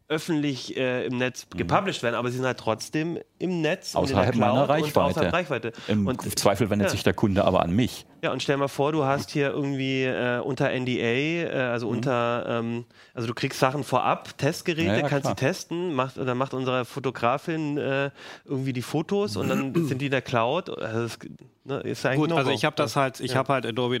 öffentlich äh, im Netz gepublished werden, aber sie sind halt trotzdem im Netz und in der Außerhalb meiner Reichweite. außerhalb Reichweite. Im Und Zweifel wendet ja. sich der Kunde aber an mich. Ja, und stell mal vor, du hast hier irgendwie äh, unter NDA, äh, Mhm. also unter, ähm, also du kriegst Sachen vorab, Testgeräte, Ja, ja, kannst sie testen, macht, dann macht unsere Fotografin äh, irgendwie die Fotos und dann sind die in der Cloud. Also das, ne, ist eigentlich Gut, also ich habe das halt, ich Ja. habe halt Adobe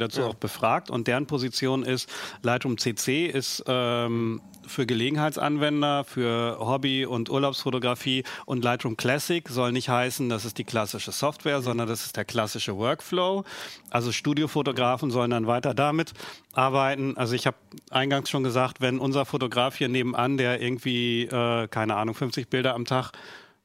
dazu auch befragt und deren Position ist, Lightroom CC ist ähm, für Gelegenheitsanwender, für Hobby- und Urlaubsfotografie und Lightroom Classic soll nicht heißen, das ist die klassische Software, sondern das ist der klassische Workflow. Also Studiofotografen sollen dann weiter damit arbeiten. Also ich habe eingangs schon gesagt, wenn unser Fotograf hier nebenan, der irgendwie, äh, keine Ahnung, 50 Bilder am Tag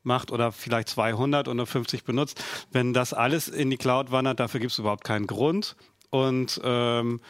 macht oder vielleicht 200 und nur 50 benutzt, wenn das alles in die Cloud wandert, dafür gibt es überhaupt keinen Grund. Und ähm,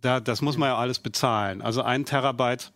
da, das muss man ja alles bezahlen. Also ein Terabyte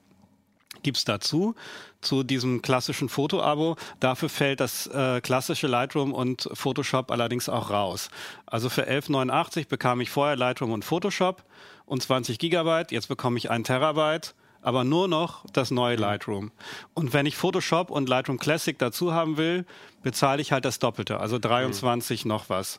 gibt's dazu, zu diesem klassischen Foto-Abo. Dafür fällt das äh, klassische Lightroom und Photoshop allerdings auch raus. Also für 11,89 bekam ich vorher Lightroom und Photoshop und 20 Gigabyte. Jetzt bekomme ich ein Terabyte, aber nur noch das neue Lightroom. Und wenn ich Photoshop und Lightroom Classic dazu haben will, bezahle ich halt das Doppelte, also 23 noch was.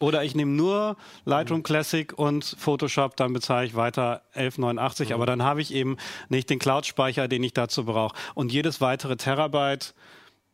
Oder ich nehme nur Lightroom Classic und Photoshop, dann bezahle ich weiter 11,89. Aber dann habe ich eben nicht den Cloud-Speicher, den ich dazu brauche. Und jedes weitere Terabyte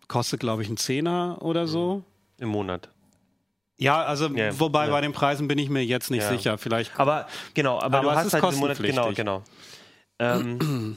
kostet, glaube ich, einen Zehner oder so. Im Monat. Ja, also Ja, wobei ja. bei den Preisen bin ich mir jetzt nicht Ja. sicher. Vielleicht. Aber genau, aber, Aber du es hast ist halt diesen Monat, genau, kostenpflichtig. genau. Ähm,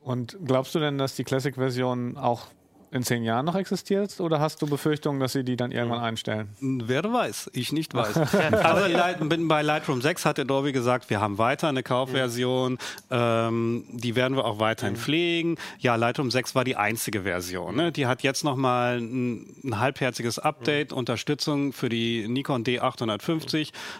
Und glaubst du denn, dass die Classic-Version auch in zehn Jahren noch existiert? Oder hast du Befürchtungen, dass sie die dann irgendwann einstellen? Wer weiß, ich nicht weiß. also Light, bei Lightroom 6 hat Adobe gesagt, wir haben weiter eine Kaufversion, ähm, die werden wir auch weiterhin pflegen. Ja, Lightroom 6 war die einzige Version. Ne? Die hat jetzt nochmal ein, ein halbherziges Update, Unterstützung für die Nikon D850,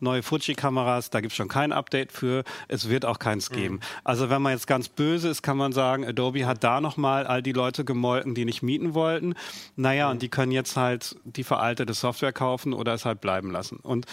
neue Fuji-Kameras, da gibt es schon kein Update für, es wird auch keins geben. Also wenn man jetzt ganz böse ist, kann man sagen, Adobe hat da nochmal all die Leute gemolken, die nicht mieten wollten. Naja, und die können jetzt halt die veraltete Software kaufen oder es halt bleiben lassen. Und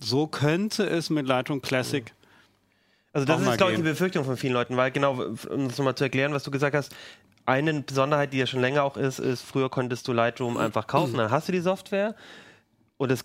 so könnte es mit Lightroom Classic Also das Auch mal ist, glaube ich, die. Befürchtung von vielen Leuten, weil genau, um das nochmal zu erklären, was du gesagt hast, eine Besonderheit, die ja schon länger auch ist, ist, früher konntest du Lightroom einfach kaufen, dann hast du die Software und es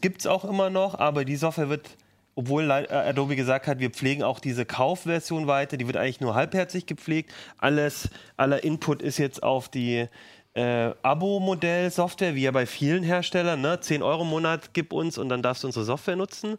gibt es auch immer noch, aber die Software wird, obwohl äh, Adobe gesagt hat, wir pflegen auch diese Kaufversion weiter, die wird eigentlich nur halbherzig gepflegt. Alles, aller Input ist jetzt auf die äh, Abo-Modell-Software, wie ja bei vielen Herstellern, ne? 10 Euro im Monat gib uns und dann darfst du unsere Software nutzen.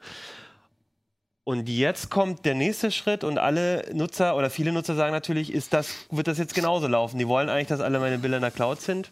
Und jetzt kommt der nächste Schritt und alle Nutzer oder viele Nutzer sagen natürlich, ist das, wird das jetzt genauso laufen? Die wollen eigentlich, dass alle meine Bilder in der Cloud sind.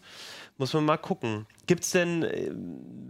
Muss man mal gucken. Gibt es denn, äh,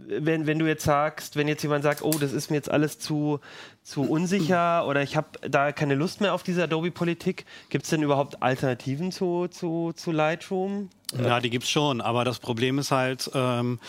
wenn, wenn du jetzt sagst, wenn jetzt jemand sagt, oh, das ist mir jetzt alles zu, zu unsicher oder ich habe da keine Lust mehr auf diese Adobe-Politik, gibt es denn überhaupt Alternativen zu, zu, zu Lightroom? Ja, die gibt's schon, aber das Problem ist halt, ähm,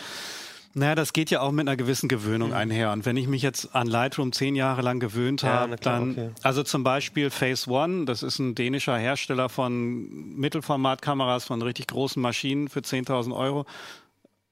naja, das geht ja auch mit einer gewissen Gewöhnung einher. Und wenn ich mich jetzt an Lightroom zehn Jahre lang gewöhnt Ja, habe, klar, dann, okay. also zum Beispiel Phase One, das ist ein dänischer Hersteller von Mittelformatkameras von richtig großen Maschinen für 10.000 Euro.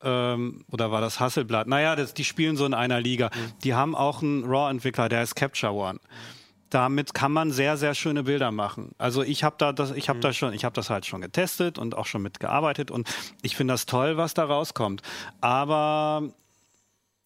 Ähm, oder war das Hasselblatt? Naja, das, die spielen so in einer Liga. Die haben auch einen RAW-Entwickler, der ist Capture One damit kann man sehr sehr schöne Bilder machen. Also ich habe da das ich habe da schon ich habe das halt schon getestet und auch schon mitgearbeitet und ich finde das toll, was da rauskommt. Aber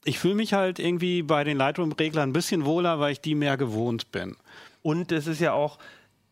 ich fühle mich halt irgendwie bei den Lightroom Reglern ein bisschen wohler, weil ich die mehr gewohnt bin. Und es ist ja auch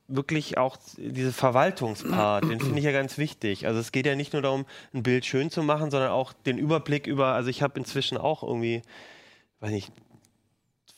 wirklich auch diese Verwaltungspart, den finde ich ja ganz wichtig. Also es geht ja nicht nur darum, ein Bild schön zu machen, sondern auch den Überblick über, also ich habe inzwischen auch irgendwie, weiß nicht,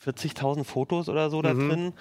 40.000 Fotos oder so da drin.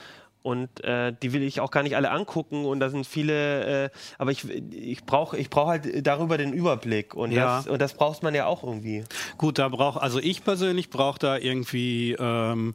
Und äh, die will ich auch gar nicht alle angucken und da sind viele, äh, aber ich, ich brauche ich brauch halt darüber den Überblick und, Ja. das, und das braucht man ja auch irgendwie. Gut, da braucht, also ich persönlich brauche da irgendwie ähm,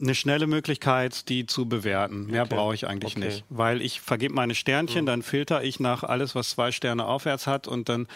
eine schnelle Möglichkeit, die zu bewerten. Mehr Okay. brauche ich eigentlich Okay. nicht. Weil ich vergebe meine Sternchen, dann filter ich nach alles, was zwei Sterne aufwärts hat und dann,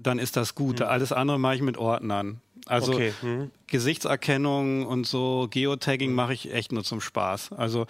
dann ist das gut. Alles andere mache ich mit Ordnern. Also Okay, mhm. Gesichtserkennung und so Geotagging mache ich echt nur zum Spaß. Also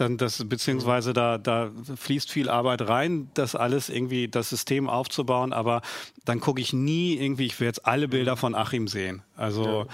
dann das, beziehungsweise da, da fließt viel Arbeit rein, das alles irgendwie, das System aufzubauen, aber dann gucke ich nie irgendwie, ich will jetzt alle Bilder von Achim sehen. Also,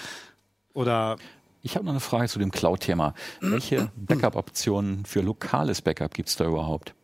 oder Ich habe noch eine Frage zu dem Cloud-Thema. Welche Backup-Optionen für lokales Backup gibt es da überhaupt?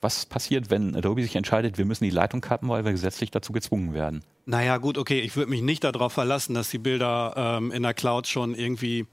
Was passiert, wenn Adobe sich entscheidet, wir müssen die Leitung cutten, weil wir gesetzlich dazu gezwungen werden? Naja, gut, okay, ich würde mich nicht darauf verlassen, dass die Bilder ähm, in der Cloud schon irgendwie.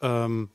Ähm,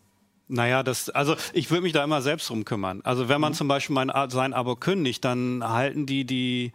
naja, das, also ich würde mich da immer selbst drum kümmern. Also wenn man zum Beispiel mein, sein Abo kündigt, dann halten die die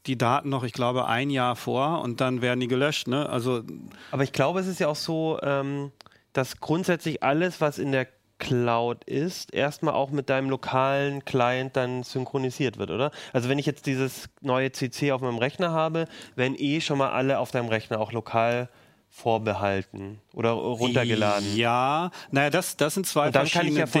die Daten noch, ich glaube, ein Jahr vor und dann werden die gelöscht. Ne? Also Aber ich glaube, es ist ja auch so, ähm, dass grundsätzlich alles, was in der Cloud ist, erstmal auch mit deinem lokalen Client dann synchronisiert wird, oder? Also wenn ich jetzt dieses neue CC auf meinem Rechner habe, werden eh schon mal alle auf deinem Rechner auch lokal vorbehalten oder runtergeladen. Ja, naja, das, das sind zwei Und dann kann ich verschiedene ja von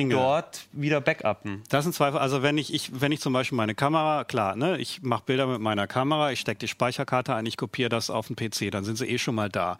Dinge. dort wieder backuppen. Das sind zwei, also wenn ich, ich, wenn ich zum Beispiel meine Kamera, klar, ne, ich mache Bilder mit meiner Kamera, ich stecke die Speicherkarte ein, ich kopiere das auf den PC, dann sind sie eh schon mal da.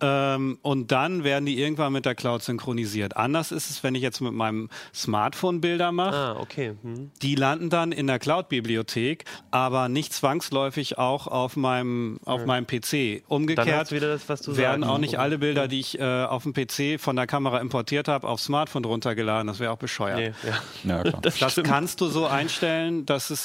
Ähm, und dann werden die irgendwann mit der Cloud synchronisiert. Anders ist es, wenn ich jetzt mit meinem Smartphone Bilder mache. Ah, okay. Hm. Die landen dann in der Cloud-Bibliothek, aber nicht zwangsläufig auch auf meinem, auf meinem PC. Umgekehrt das, was du werden sagst. auch nicht alle Bilder, die ich äh, auf dem PC von der Kamera importiert habe, aufs Smartphone runtergeladen. Das wäre auch bescheuert. Nee, ja. Ja, klar. Das kannst du so einstellen, dass es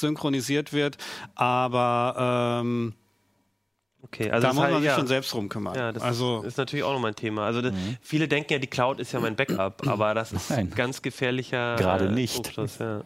synchronisiert wird, aber ähm, Okay, also da muss heißt, man sich ja. schon selbst drum kümmern. Ja, das also ist natürlich auch nochmal ein Thema. Also das, viele denken ja, die Cloud ist ja mein Backup, aber das ist Nein. ein ganz gefährlicher Gerade äh, nicht. Trugschluss, ja.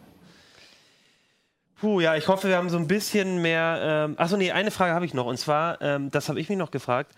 Puh, ja, ich hoffe, wir haben so ein bisschen mehr. Ähm, achso, nee, eine Frage habe ich noch. Und zwar, ähm, das habe ich mich noch gefragt.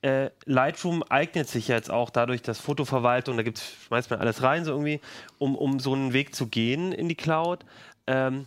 Äh, Lightroom eignet sich ja jetzt auch dadurch, dass Fotoverwaltung, da gibt's, schmeißt man alles rein, so irgendwie, um, um so einen Weg zu gehen in die Cloud. Ähm,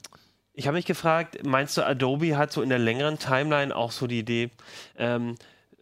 ich habe mich gefragt, meinst du, Adobe hat so in der längeren Timeline auch so die Idee, ähm,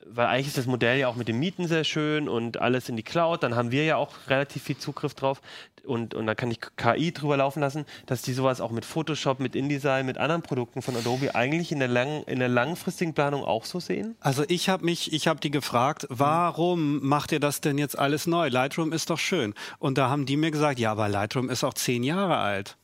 weil eigentlich ist das Modell ja auch mit dem Mieten sehr schön und alles in die Cloud, dann haben wir ja auch relativ viel Zugriff drauf und, und da kann ich KI drüber laufen lassen, dass die sowas auch mit Photoshop, mit InDesign, mit anderen Produkten von Adobe eigentlich in der, lang, in der langfristigen Planung auch so sehen? Also ich habe mich, ich habe die gefragt, warum macht ihr das denn jetzt alles neu? Lightroom ist doch schön. Und da haben die mir gesagt, ja, aber Lightroom ist auch zehn Jahre alt.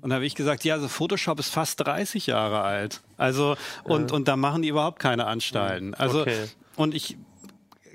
Und da habe ich gesagt, ja, also Photoshop ist fast 30 Jahre alt. Also und und da machen die überhaupt keine Anstalten. Also Okay. und ich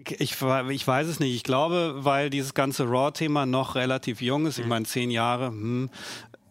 ich, ich weiß es nicht. Ich glaube, weil dieses ganze RAW-Thema noch relativ jung ist. Ich meine, zehn Jahre hm,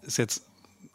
ist jetzt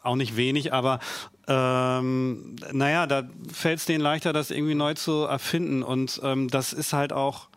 auch nicht wenig, aber ähm, naja, da fällt es denen leichter, das irgendwie neu zu erfinden. Und ähm, das ist halt auch.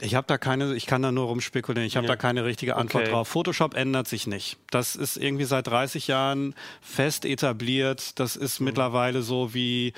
Ich habe da keine, ich kann da nur rumspekulieren, ich habe Ja. da keine richtige Antwort Okay. drauf. Photoshop ändert sich nicht. Das ist irgendwie seit 30 Jahren fest etabliert. Das ist Mhm. mittlerweile so wie,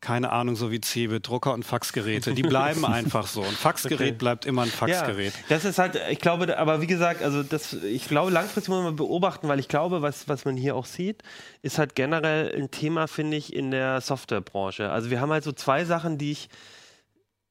keine Ahnung, so wie Cebe, Drucker und Faxgeräte. Die bleiben einfach so. Ein Faxgerät Okay. bleibt immer ein Faxgerät. Ja, das ist halt, ich glaube, aber wie gesagt, also das, ich glaube, langfristig muss man beobachten, weil ich glaube, was, was man hier auch sieht, ist halt generell ein Thema, finde ich, in der Softwarebranche. Also wir haben halt so zwei Sachen, die ich,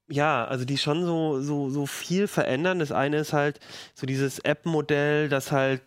ja, also die schon so, so, so viel verändern. Das eine ist halt so dieses App-Modell, dass halt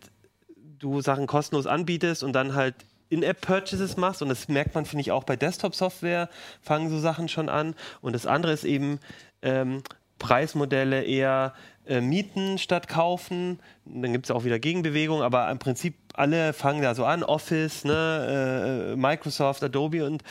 du Sachen kostenlos anbietest und dann halt In-App-Purchases machst und das merkt man, finde ich, auch bei Desktop-Software fangen so Sachen schon an. Und das andere ist eben ähm, Preismodelle eher äh, mieten statt kaufen. Dann gibt es auch wieder Gegenbewegung, aber im Prinzip alle fangen da so an, Office, ne, äh, Microsoft, Adobe und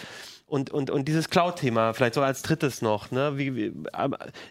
und, und, und dieses Cloud-Thema, vielleicht sogar als drittes noch. Ne? Wie, wie,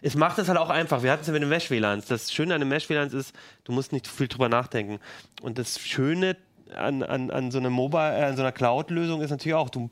es macht es halt auch einfach. Wir hatten es ja mit dem Mesh-WLANs. Das Schöne an dem Mesh-WLANs ist, du musst nicht viel drüber nachdenken. Und das Schöne an, an, an so einer Mobile, äh, an so einer Cloud-Lösung ist natürlich auch, du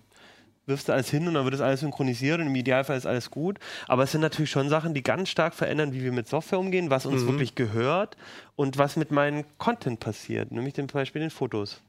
wirfst alles hin und dann wird das alles synchronisiert und im Idealfall ist alles gut. Aber es sind natürlich schon Sachen, die ganz stark verändern, wie wir mit Software umgehen, was uns wirklich gehört und was mit meinem Content passiert, nämlich zum Beispiel den Fotos.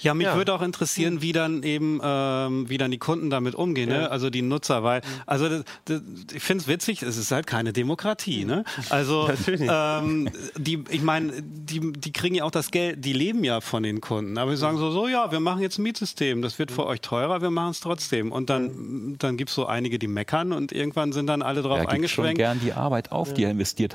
Ja, mich Ja. würde auch interessieren, wie dann eben, ähm, wie dann die Kunden damit umgehen, Ja. ne? also die Nutzer, weil, also das, das, ich finde es witzig, es ist halt keine Demokratie, ne? Also ähm, die, ich meine, die, die kriegen ja auch das Geld, die leben ja von den Kunden, aber sie sagen so, so ja, wir machen jetzt ein Mietsystem, das wird für euch teurer, wir machen es trotzdem. Und dann, dann gibt es so einige, die meckern und irgendwann sind dann alle drauf Er gibt schon eingeschränkt. gern die Arbeit auf, die er investiert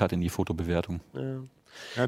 hat in die Fotobewertung. Ja,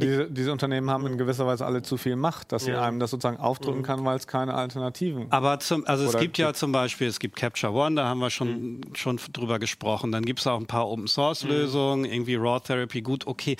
diese, diese Unternehmen haben in gewisser Weise alle zu viel Macht, dass sie Ja. einem das sozusagen aufdrücken kann, weil es keine Alternativen Aber zum, also es gibt ja gibt- zum Beispiel, es gibt Capture One, da haben wir schon, schon drüber gesprochen. Dann gibt es auch ein paar Open Source Lösungen, irgendwie Raw Therapy, gut, okay.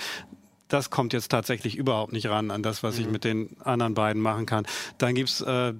Das kommt jetzt tatsächlich überhaupt nicht ran an das, was ich mit den anderen beiden machen kann. Dann gibt's äh,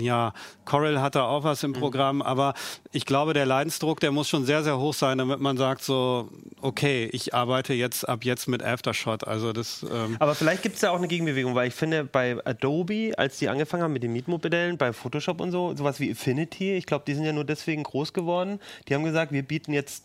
ja, Corel hat da auch was im Programm, aber ich glaube, der Leidensdruck, der muss schon sehr, sehr hoch sein, damit man sagt so, okay, ich arbeite jetzt ab jetzt mit Aftershot. Also das ähm, Aber vielleicht gibt es ja auch eine Gegenbewegung, weil ich finde, bei Adobe, als die angefangen haben mit den Mietmodellen, bei Photoshop und so, sowas wie Affinity, ich glaube, die sind ja nur deswegen groß geworden. Die haben gesagt, wir bieten jetzt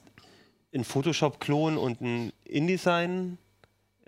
einen Photoshop-Klon und einen InDesign.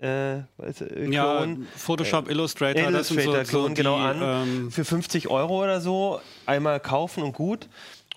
Äh, äh, ja, Klon. Photoshop, Illustrator, das sind so, so Illustrator-Klon, die, genau an. ähm, für 50 Euro oder so einmal kaufen und gut.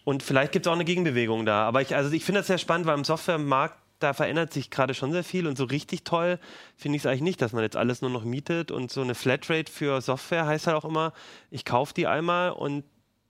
Und vielleicht gibt es auch eine Gegenbewegung da. Aber ich, also ich finde das sehr spannend, weil im Softwaremarkt, da verändert sich gerade schon sehr viel. Und so richtig toll finde ich es eigentlich nicht, dass man jetzt alles nur noch mietet. Und so eine Flatrate für Software heißt halt auch immer, ich kaufe die einmal und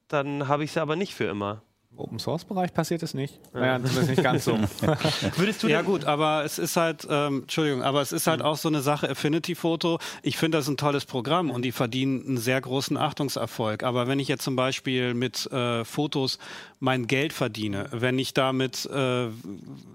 dann habe ich sie aber nicht für immer. Open Source Bereich passiert es nicht. Naja, zumindest nicht ganz so. Würdest du Ja gut, aber es ist halt, ähm, Entschuldigung, aber es ist halt auch so eine Sache, Affinity Photo, ich finde das ein tolles Programm und die verdienen einen sehr großen Achtungserfolg. Aber wenn ich jetzt zum Beispiel mit äh, Fotos mein Geld verdiene, wenn ich damit äh,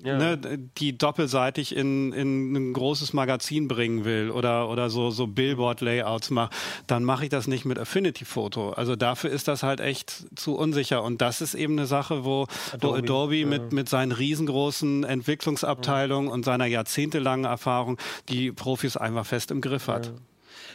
ne, die doppelseitig in, in ein großes Magazin bringen will oder, oder so, so Billboard-Layouts mache, dann mache ich das nicht mit Affinity Photo. Also dafür ist das halt echt zu unsicher. Und das ist eben eine Sache, wo Adobe, Adobe mit, mit seinen riesengroßen Entwicklungsabteilungen und seiner jahrzehntelangen Erfahrung die Profis einfach fest im Griff hat.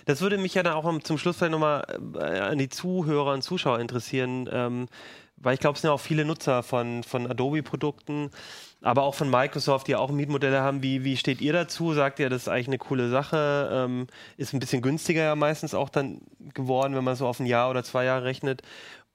Das würde mich ja dann auch zum Schluss vielleicht nochmal äh, an die Zuhörer und Zuschauer interessieren, ähm, weil ich glaube, es sind ja auch viele Nutzer von, von Adobe-Produkten, aber auch von Microsoft, die auch Mietmodelle haben. Wie, wie steht ihr dazu? Sagt ihr, das ist eigentlich eine coole Sache? Ähm, ist ein bisschen günstiger ja meistens auch dann geworden, wenn man so auf ein Jahr oder zwei Jahre rechnet.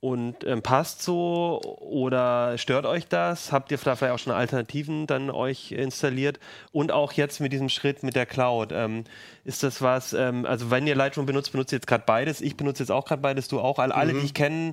Und ähm, passt so oder stört euch das? Habt ihr da vielleicht auch schon Alternativen dann euch installiert? Und auch jetzt mit diesem Schritt mit der Cloud. Ähm, ist das was, ähm, also wenn ihr Lightroom benutzt, benutzt ihr jetzt gerade beides. Ich benutze jetzt auch gerade beides, du auch. Alle, alle die ich kenne,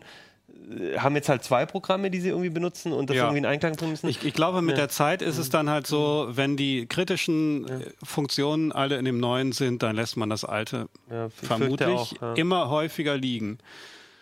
äh, haben jetzt halt zwei Programme, die sie irgendwie benutzen und das Ja. irgendwie in Einklang bringen müssen. Ich, ich glaube, mit Ja. der Zeit ist es dann halt so, wenn die kritischen äh, Funktionen alle in dem neuen sind, dann lässt man das alte Ja, vermutlich auch, ja. immer häufiger liegen.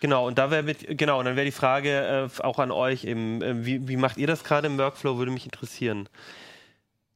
Genau, und da wäre genau, und dann wäre die Frage äh, auch an euch eben, äh, wie, wie macht ihr das gerade im Workflow, würde mich interessieren.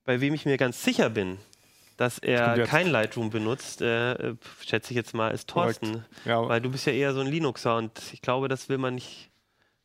Bei wem ich mir ganz sicher bin, dass er kein Lightroom benutzt, äh, schätze ich jetzt mal, ist Thorsten. Ja, Weil du bist ja eher so ein Linuxer und ich glaube, das will man nicht.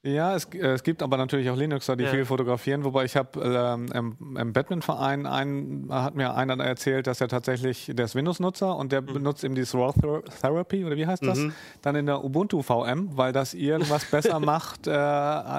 Ja, es, äh, es gibt aber natürlich auch Linuxer, die Ja. viel fotografieren, wobei ich habe ähm, im, im Batman-Verein, einen, hat mir einer erzählt, dass er tatsächlich, der ist Windows-Nutzer und Mhm. der benutzt eben dieses Raw Ther Therapy, oder wie heißt das? Dann in der Ubuntu VM, weil das irgendwas besser macht äh,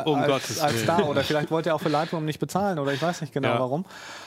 Um als, als da. Oder vielleicht wollte er auch für Lightroom nicht bezahlen oder ich weiß nicht genau Ja. warum.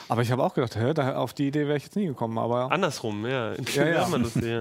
Aber ich habe auch gedacht, hä, da, auf die Idee wäre ich jetzt nie gekommen. Aber Andersrum, ja. Ja, ja. Auch mal lustig, ja.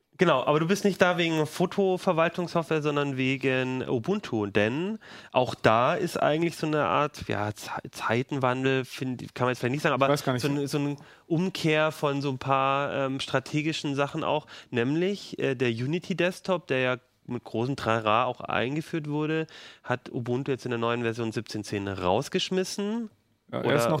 Genau, aber du bist nicht da wegen Fotoverwaltungssoftware, sondern wegen Ubuntu. Denn auch da ist eigentlich so eine Art ja, Ze- Zeitenwandel, find, kann man jetzt vielleicht nicht sagen, aber nicht. so, eine, so eine Umkehr von so ein paar ähm, strategischen Sachen auch, nämlich äh, der Unity Desktop, der ja mit großem Trara auch eingeführt wurde, hat Ubuntu jetzt in der neuen Version 17.10 rausgeschmissen. ja, er ist noch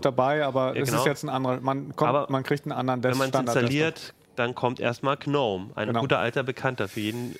dabei, aber Ja, es genau. ist jetzt ein anderer, man, kommt, man kriegt einen anderen Wenn man es installiert, dann kommt erstmal GNOME, ein Genau. guter alter Bekannter für jeden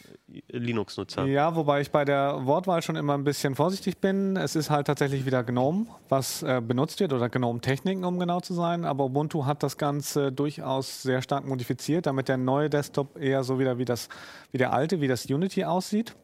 Linux-Nutzer. Ja, wobei ich bei der Wortwahl schon immer ein bisschen vorsichtig bin. Es ist halt tatsächlich wieder GNOME, was äh, benutzt wird, oder GNOME-Techniken, um genau zu sein. Aber Ubuntu hat das Ganze durchaus sehr stark modifiziert, damit der neue Desktop eher so wieder wie, das, wie der alte, wie das Unity aussieht.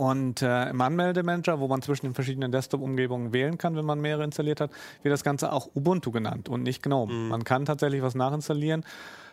Und äh, im Anmeldemanager, wo man zwischen den verschiedenen Desktop-Umgebungen wählen kann, wenn man mehrere installiert hat, wird das Ganze auch Ubuntu genannt und nicht GNOME. Man kann tatsächlich was nachinstallieren,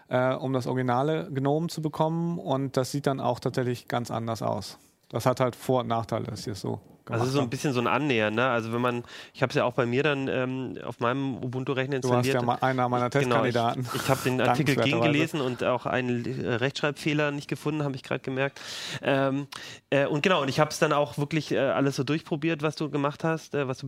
äh, um das originale GNOME zu bekommen und das sieht dann auch tatsächlich ganz anders aus. Das hat halt Vor- und Nachteile, dass sie es so Also so ein bisschen so ein Annähern, ne? Also wenn man, ich habe es ja auch bei mir dann ähm, auf meinem Ubuntu-Rechner Du warst installiert. ja mal einer meiner Genau, ich, Testkandidaten. ich habe den Artikel gegengelesen und auch einen äh, Rechtschreibfehler nicht gefunden, habe ich gerade gemerkt. Ähm, äh, und genau, und ich habe es dann auch wirklich äh, alles so durchprobiert, was du gemacht hast, äh, was du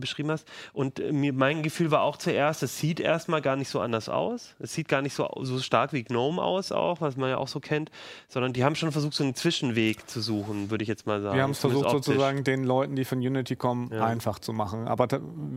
beschrieben hast. Und äh, mir, mein Gefühl war auch zuerst, es sieht erstmal gar nicht so anders aus. Es sieht gar nicht so, so stark wie GNOME aus, auch, was man ja auch so kennt, sondern die haben schon versucht, so einen Zwischenweg zu suchen, würde ich jetzt mal sagen. Wir haben es versucht, optisch. sozusagen den Leuten, die von Unity kommen, Ja. einfach zu machen. Aber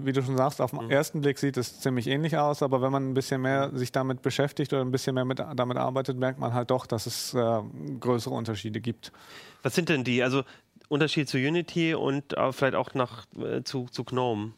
wie du schon sagst, auf den ersten Blick sieht es ziemlich ähnlich aus. Aber wenn man ein bisschen mehr sich damit beschäftigt oder ein bisschen mehr mit, damit arbeitet, merkt man halt doch, dass es äh, größere Unterschiede gibt. Was sind denn die? Also Unterschied zu Unity und äh, vielleicht auch nach, äh, zu, zu GNOME.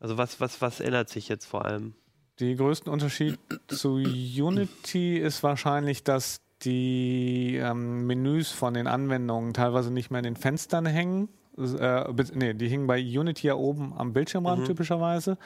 Also was, was, was ändert sich jetzt vor allem? Die größten Unterschied zu Unity ist wahrscheinlich, dass die ähm, Menüs von den Anwendungen teilweise nicht mehr in den Fenstern hängen. Äh, nee, die hingen bei Unity ja oben am Bildschirmrand typischerweise.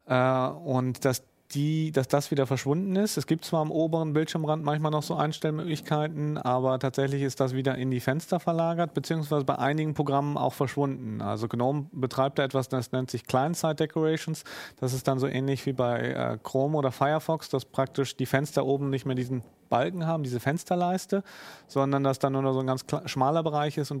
Äh, und dass die, dass das wieder verschwunden ist. Es gibt zwar am oberen Bildschirmrand manchmal noch so Einstellmöglichkeiten, aber tatsächlich ist das wieder in die Fenster verlagert, beziehungsweise bei einigen Programmen auch verschwunden. Also GNOME betreibt da etwas, das nennt sich Client-Side Decorations. Das ist dann so ähnlich wie bei äh, Chrome oder Firefox, dass praktisch die Fenster oben nicht mehr diesen Balken haben, diese Fensterleiste, sondern dass dann nur noch so ein ganz schmaler Bereich ist und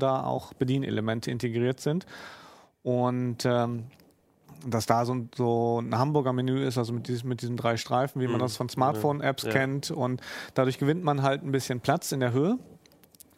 da auch Bedienelemente integriert sind. Und ähm, dass da so ein, so ein Hamburger Menü ist, also mit, dies, mit diesen drei Streifen, wie man das von Smartphone-Apps Ja. kennt. Und dadurch gewinnt man halt ein bisschen Platz in der Höhe.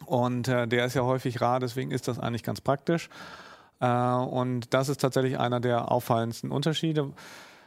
Und äh, der ist ja häufig rar, deswegen ist das eigentlich ganz praktisch. Äh, und das ist tatsächlich einer der auffallendsten Unterschiede,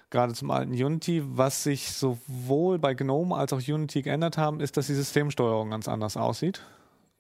gerade zum alten Unity. Was sich sowohl bei GNOME als auch Unity geändert haben, ist, dass die Systemsteuerung ganz anders aussieht.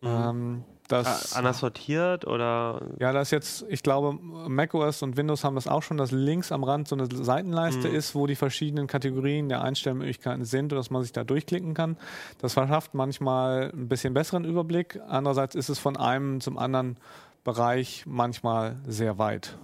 Ähm, das, anders sortiert oder ja, das ist jetzt, ich glaube, macOS und Windows haben das auch schon, dass links am Rand so eine Seitenleiste ist, wo die verschiedenen Kategorien der Einstellmöglichkeiten sind und dass man sich da durchklicken kann. Das verschafft manchmal ein bisschen besseren Überblick. Andererseits ist es von einem zum anderen Bereich manchmal sehr weit.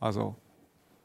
Also,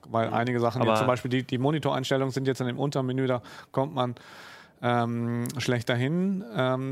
weil einige Sachen, zum Beispiel die, die Monitoreinstellungen sind jetzt in dem Untermenü, da kommt man ähm, schlechter hin. Ähm,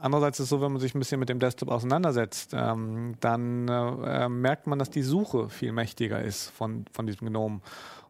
andererseits ist es so, wenn man sich ein bisschen mit dem Desktop auseinandersetzt, ähm, dann äh, äh, merkt man, dass die Suche viel mächtiger ist von, von diesem Gnome.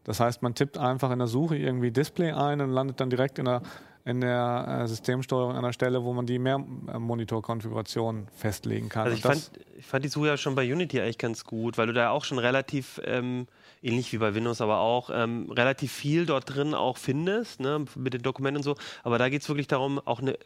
Das heißt, man tippt einfach in der Suche irgendwie Display ein und landet dann direkt in der, in der äh, Systemsteuerung an der Stelle, wo man die Mehrmonitor-Konfiguration festlegen kann. Also ich fand, ich fand die Suche ja schon bei Unity eigentlich ganz gut, weil du da auch schon relativ, ähm, ähnlich wie bei Windows, aber auch ähm, relativ viel dort drin auch findest, ne, mit den Dokumenten und so. Aber da geht es wirklich darum, auch eine, äh,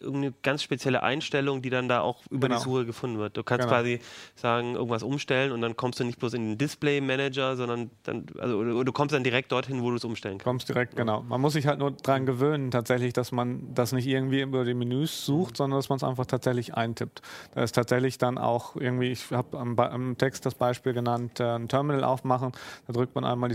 irgendeine ganz spezielle Einstellung, die dann da auch über Genau. die Suche gefunden wird. Du kannst Genau. quasi sagen, irgendwas umstellen und dann kommst du nicht bloß in den Display Manager, sondern dann, also du kommst dann direkt dorthin, wo du es umstellen kannst. kommst direkt, genau. Man muss sich halt nur dran gewöhnen, tatsächlich, dass man das nicht irgendwie über die Menüs sucht, sondern dass man es einfach tatsächlich eintippt. Da ist tatsächlich dann auch irgendwie, ich habe am, am Text das Beispiel genannt, äh, ein Terminal aufmachen, da drückt man einmal die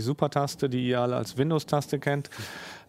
Super-Taste, die ihr alle als Windows-Taste kennt,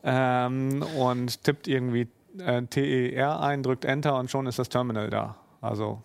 ähm, und tippt irgendwie äh, TER ein, drückt Enter und schon ist das Terminal da. Also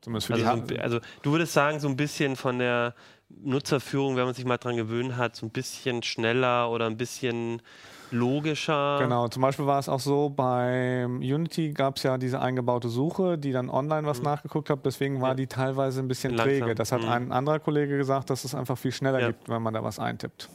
zumindest für Also, die Hand- also du würdest sagen, so ein bisschen von der Nutzerführung, wenn man sich mal dran gewöhnt hat, so ein bisschen schneller oder ein bisschen logischer. Genau, zum Beispiel war es auch so, bei Unity gab es ja diese eingebaute Suche, die dann online was nachgeguckt hat, deswegen war Mhm. Ja. die teilweise ein bisschen Langsam. träge. Das hat Mhm. ein anderer Kollege gesagt, dass es einfach viel schneller Ja. gibt, wenn man da was eintippt.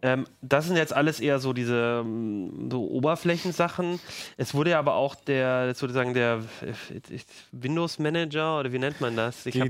Ähm, das sind jetzt alles eher so diese ähm, so Oberflächensachen. Es wurde ja aber auch der, jetzt würde ich sagen, der äh, Windows Manager oder wie nennt man das? Ich Die, hab,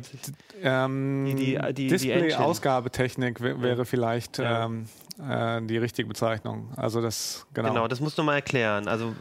ähm, Die- die- die- Display-Ausgabetechnik wär- wäre vielleicht ähm, äh, die richtige Bezeichnung. Also das, genau. genau. das musst du mal erklären. Also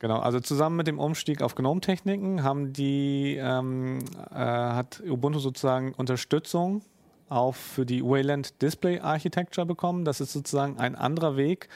Genau, also zusammen mit dem Umstieg auf GNOME-Techniken haben die, ähm, äh, hat Ubuntu sozusagen Unterstützung auch für die Wayland Display Architecture bekommen. Das ist sozusagen ein anderer Weg,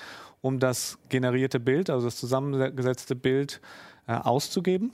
um das generierte Bild, also das zusammengesetzte Bild, äh, auszugeben.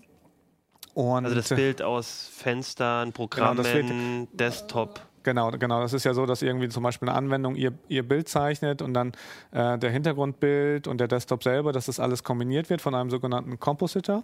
Und Also das Bild aus Fenstern, Programmen, Genau, das wird- Desktop. Genau, genau. Das ist ja so, dass irgendwie zum Beispiel eine Anwendung ihr, ihr Bild zeichnet und dann äh, der Hintergrundbild und der Desktop selber, dass das alles kombiniert wird von einem sogenannten Compositor.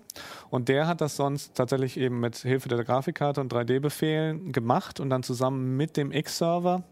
Und der hat das sonst tatsächlich eben mit Hilfe der Grafikkarte und 3D-Befehlen gemacht und dann zusammen mit dem X-Server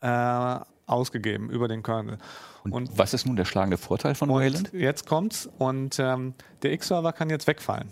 äh, ausgegeben über den Kernel. Und, Und- was ist nun der schlagende Vorteil von Wayland? Jetzt kommt's und ähm, der X-Server kann jetzt wegfallen.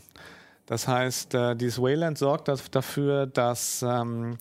Das heißt, äh, dieses Wayland sorgt dafür, dass ähm,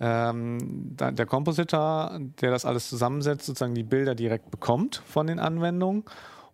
ähm, da- der Compositor, der das alles zusammensetzt, sozusagen die Bilder direkt bekommt von den Anwendungen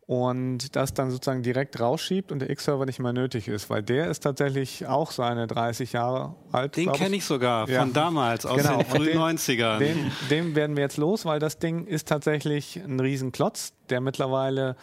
und das dann sozusagen direkt rausschiebt und der X-Server nicht mehr nötig ist, weil der ist tatsächlich auch seine 30 Jahre alt. Den kenne ich sogar Ja. von damals, aus Genau, den frühen den- 90ern. Den, den werden wir jetzt los, weil das Ding ist tatsächlich ein Riesenklotz, der mittlerweile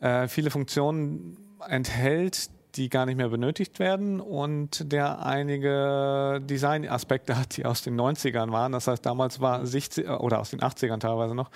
äh, viele Funktionen enthält, die gar nicht mehr benötigt werden und der einige Designaspekte hat, die aus den 90ern waren. Das heißt, damals war 60, oder aus den 80ern teilweise noch.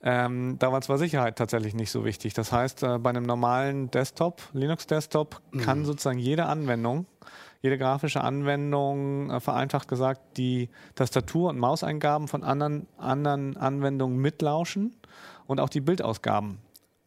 Ähm, damals war Sicherheit tatsächlich nicht so wichtig. Das heißt, äh, bei einem normalen Desktop, Linux-Desktop, kann sozusagen jede Anwendung, jede grafische Anwendung, äh, vereinfacht gesagt, die Tastatur- und Mauseingaben von anderen, anderen Anwendungen mitlauschen und auch die Bildausgaben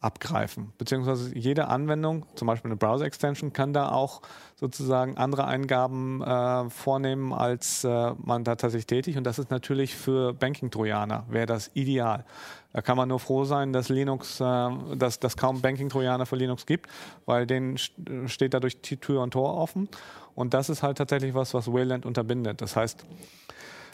abgreifen. Beziehungsweise jede Anwendung, zum Beispiel eine Browser-Extension, kann da auch sozusagen andere Eingaben äh, vornehmen, als äh, man da tatsächlich tätig. Und das ist natürlich für Banking-Trojaner, wäre das ideal. Da kann man nur froh sein, dass Linux, äh, dass, dass kaum Banking-Trojaner für Linux gibt, weil denen st- steht dadurch Tür und Tor offen. Und das ist halt tatsächlich was, was Wayland unterbindet. Das heißt,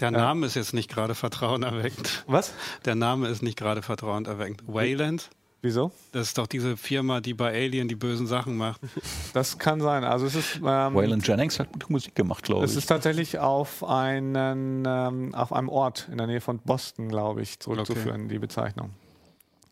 Der Name ist jetzt nicht gerade vertrauenerweckend. was? Der Name ist nicht gerade vertrauenerweckend. Wayland, Wieso? das ist doch diese Firma, die bei Alien die bösen Sachen macht. Das kann sein. Also es ist ähm, Waylon Jennings hat gute Musik gemacht, glaube Es ich. ist tatsächlich auf, einen, ähm, auf einem Ort in der Nähe von Boston, glaube ich, zurückzuführen, die Bezeichnung.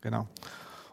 Genau.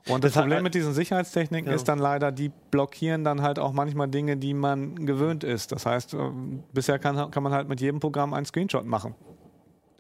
Und das, Das Problem mit diesen Sicherheitstechniken Ja. ist dann leider, die blockieren dann halt auch manchmal Dinge, die man gewöhnt ist. Das heißt, ähm, bisher kann, kann man halt mit jedem Programm einen Screenshot machen.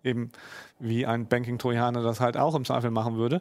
Eben wie ein Banking-Trojaner das halt auch im Zweifel machen würde.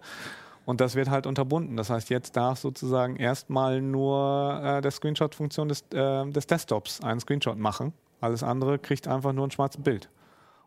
Und das wird halt unterbunden. Das heißt, jetzt darf sozusagen erstmal nur äh, der Screenshot-Funktion des, äh, des Desktops einen Screenshot machen. Alles andere kriegt einfach nur ein schwarzes Bild.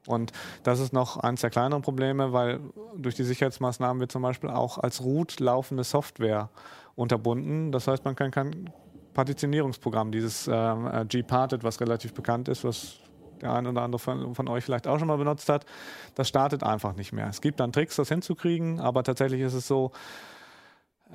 Und das ist noch eines der kleineren Probleme, weil durch die Sicherheitsmaßnahmen wird zum Beispiel auch als Root laufende Software unterbunden. Das heißt, man kann kein Partitionierungsprogramm, dieses ähm, äh, Gparted, was relativ bekannt ist, was der ein oder andere von, von euch vielleicht auch schon mal benutzt hat, das startet einfach nicht mehr. Es gibt dann Tricks, das hinzukriegen, aber tatsächlich ist es so,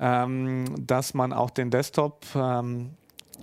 ähm, dass man auch den Desktop ähm,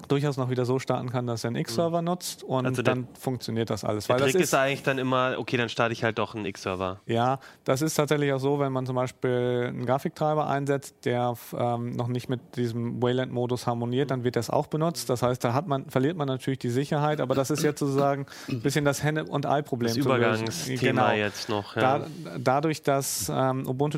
durchaus noch wieder so starten kann, dass er einen X-Server nutzt und Also der- dann funktioniert das alles. Der Trick ist, ist eigentlich dann immer, okay, dann starte ich halt doch einen X-Server. ja, das ist tatsächlich auch so, wenn man zum Beispiel einen Grafiktreiber einsetzt, der ähm, noch nicht mit diesem Wayland-Modus harmoniert, dann wird das auch benutzt. Das heißt, da hat man, verliert man natürlich die Sicherheit, aber das ist jetzt sozusagen ein bisschen das Henne- und Ei-Problem. Das. Übergangsthema Genau. jetzt noch. Ja. Da, dadurch, dass ähm, Ubuntu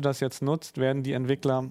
das jetzt nutzt, werden die Entwickler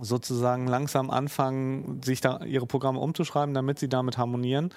sozusagen langsam anfangen, sich da ihre Programme umzuschreiben, damit sie damit harmonieren.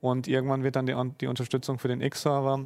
Und irgendwann wird dann die, die Unterstützung für den X-Server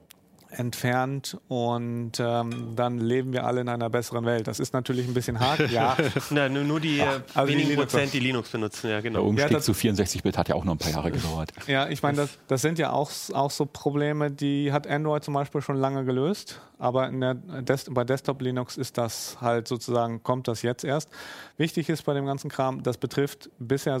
entfernt und ähm, dann leben wir alle in einer besseren Welt. Das ist natürlich ein bisschen hart, ja. Na, nur, die äh, also die wenigen Linuxer. Prozent, die Linux benutzen, ja Der genau. Umstieg das- zu 64-Bit hat ja auch noch ein paar Jahre gedauert. Ja, ich meine, das, das sind ja auch, auch so Probleme, die hat Android zum Beispiel schon lange gelöst, aber in der Des bei Desktop Linux ist das halt sozusagen, kommt das jetzt erst. Wichtig ist bei dem ganzen Kram, das betrifft bisher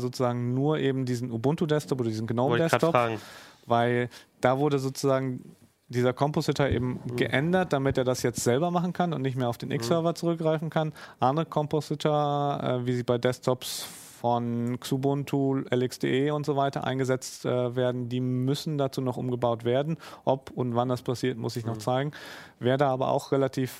sozusagen nur eben diesen Ubuntu Desktop oder diesen GNOME Wollte ich gerade Desktop, fragen. weil da wurde sozusagen dieser Compositor eben geändert, damit er das jetzt selber machen kann und nicht mehr auf den X-Server zurückgreifen kann. Andere Compositor, äh, wie sie bei Desktops von Xubuntu, LXDE und so weiter eingesetzt äh, werden, die müssen dazu noch umgebaut werden. Ob und wann das passiert, muss ich noch zeigen. Wer da aber auch relativ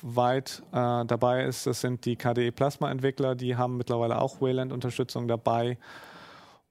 weit äh, dabei ist, das sind die KDE Plasma Entwickler, die haben mittlerweile auch Wayland-Unterstützung dabei.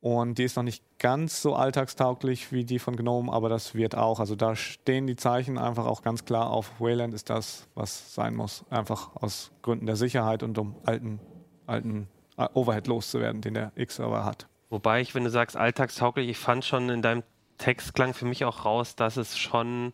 Und die ist noch nicht ganz so alltagstauglich wie die von GNOME, aber das wird auch. Also da stehen die Zeichen einfach auch ganz klar auf. Wayland ist das, was sein muss. Einfach aus Gründen der Sicherheit und um alten, alten äh, Overhead loszuwerden, den der X-Server hat. Wobei ich, wenn du sagst alltagstauglich, ich fand schon in deinem Text klang für mich auch raus, dass es schon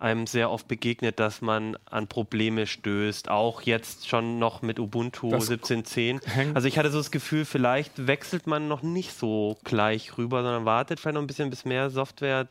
einem sehr oft begegnet, dass man an Probleme stößt. Auch jetzt schon noch mit Ubuntu Das 17.10. hängt- Also ich hatte so das Gefühl, vielleicht wechselt man noch nicht so gleich rüber, sondern wartet vielleicht noch ein bisschen, bis mehr Software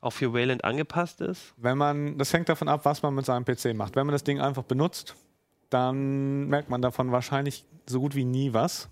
auch für Wayland angepasst ist. Wenn man, das hängt davon ab, was man mit seinem PC macht. Wenn man das Ding einfach benutzt, dann merkt man davon wahrscheinlich so gut wie nie was.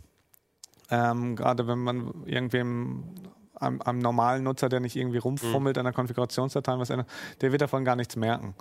Ähm, gerade wenn man irgendwem am, am normalen Nutzer, der nicht irgendwie rumfummelt an der Konfigurationsdatei, was ändert, der wird davon gar nichts merken.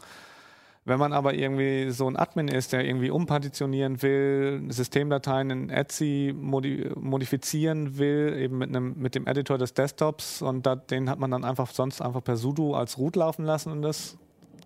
Wenn man aber irgendwie so ein Admin ist, der irgendwie umpartitionieren will, Systemdateien in Etsy modi modifizieren will, eben mit, einem, mit dem Editor des Desktops und da, den hat man dann einfach sonst einfach per sudo als root laufen lassen und das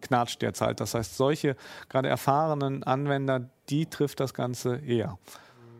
knatscht jetzt halt. Das heißt, solche gerade erfahrenen Anwender, die trifft das Ganze eher.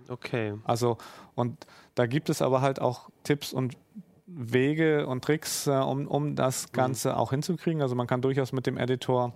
Okay. Also, und da gibt es aber halt auch Tipps und Wege und Tricks, äh, um, um das Ganze auch hinzukriegen. Also man kann durchaus mit dem Editor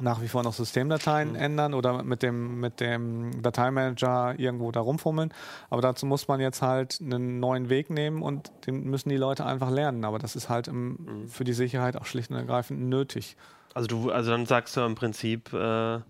nach wie vor noch Systemdateien ändern oder mit dem, mit dem Dateimanager irgendwo da rumfummeln. Aber dazu muss man jetzt halt einen neuen Weg nehmen und den müssen die Leute einfach lernen. Aber das ist halt im, für die Sicherheit auch schlicht und ergreifend nötig. Also du, also dann sagst du im Prinzip äh,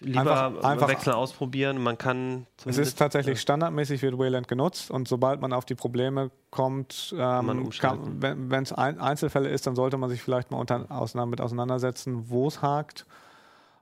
lieber Einfach- einfach- Wechsel ausprobieren. Man kann Es ist tatsächlich standardmäßig wird Wayland genutzt und sobald man auf die Probleme kommt, ähm, kann, wenn es ein, Einzelfälle ist, dann sollte man sich vielleicht mal unter, auseinander, mit auseinandersetzen, wo es hakt.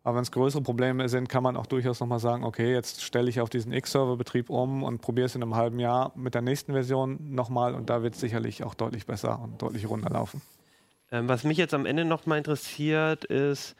Aber wenn es größere Probleme sind, kann man auch durchaus nochmal sagen, okay, jetzt stelle ich auf diesen X-Server-Betrieb um und probiere es in einem halben Jahr mit der nächsten Version nochmal und da wird es sicherlich auch deutlich besser und deutlich runder laufen. Ähm, was mich jetzt am Ende noch mal interessiert, ist,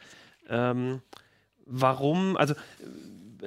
ähm, warum, also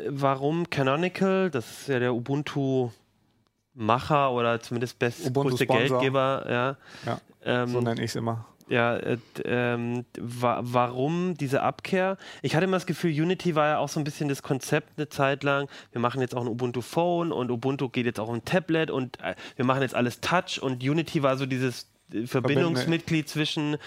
warum Canonical, das ist ja der Ubuntu-Macher oder zumindest best, Ubuntu größte. Geldgeber, ja. Ja, Ähm, so nenne ich es immer. Ja, äh, ähm, wa warum diese Abkehr? Ich hatte immer das Gefühl, Unity war ja auch so ein bisschen das Konzept eine Zeit lang. Wir machen jetzt auch ein Ubuntu Phone und Ubuntu geht jetzt auch ein Tablet und äh, wir machen jetzt alles Touch und Unity war so dieses äh, Verbindungsmitglied zwischen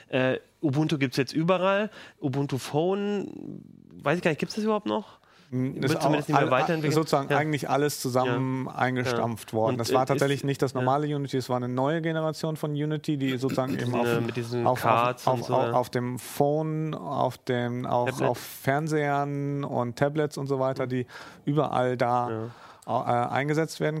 äh, Ubuntu gibt es jetzt überall, Ubuntu Phone, weiß ich gar nicht, gibt es das überhaupt noch? Ist Wird auch zumindest nicht mehr weiterentwickelt. Sozusagen Ja. eigentlich alles zusammen eingestampft worden. Und, Das äh, war ist- tatsächlich nicht das ja. normale Unity, es war eine neue Generation von Unity, die sozusagen eben auf, Äh, mit diesen auf, auf, auf, so, auf, ja. dem Phone, auf dem, auch auf Fernsehern und Tablets und so weiter, die überall da äh, eingesetzt werden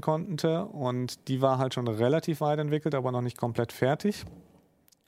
konnte. Und die war halt schon relativ weit entwickelt, aber noch nicht komplett fertig.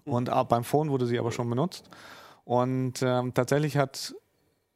Und auch beim Phone wurde sie aber schon benutzt. Und ähm, tatsächlich hat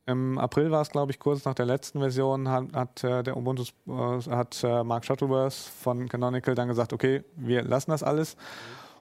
im April war es, glaube ich, kurz nach der letzten Version, hat, hat äh, der Ubuntu, äh, hat äh, Mark Shuttleworth von Canonical dann gesagt, okay, wir lassen das alles.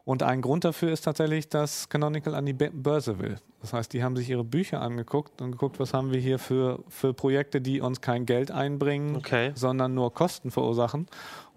Und ein Grund dafür ist tatsächlich, dass Canonical an die Börse will. Das heißt, die haben sich ihre Bücher angeguckt und geguckt, was haben wir hier für, für Projekte, die uns kein Geld einbringen, Okay. sondern nur Kosten verursachen.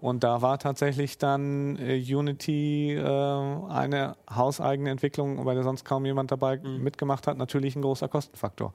Und da war tatsächlich dann äh, Unity äh, eine hauseigene Entwicklung, weil da sonst kaum jemand dabei mitgemacht hat, natürlich ein großer Kostenfaktor.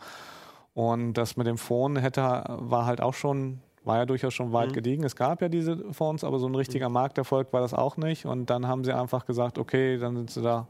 Und das mit dem Phone hätte, war halt auch schon, war ja durchaus schon weit gediegen. Es gab ja diese Phones, aber so ein richtiger Markterfolg war das auch nicht. Und dann haben sie einfach gesagt, okay, dann sind sie da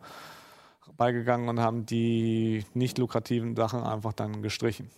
beigegangen und haben die nicht lukrativen Sachen einfach dann gestrichen.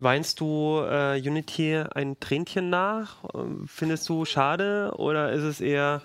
Weinst du äh, Unity ein Tränchen nach? Ähm, Findest du schade oder ist es eher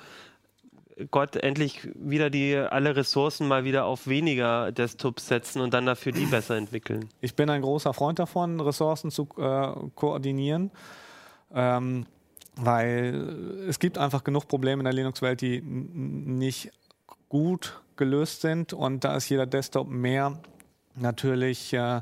Gott endlich wieder die alle Ressourcen mal wieder auf weniger Desktops setzen und dann dafür die besser entwickeln? Ich bin ein großer Freund davon, Ressourcen zu äh, koordinieren, ähm, weil es gibt einfach genug Probleme in der Linux-Welt, die nicht gut gelöst sind und da ist jeder Desktop mehr natürlich äh,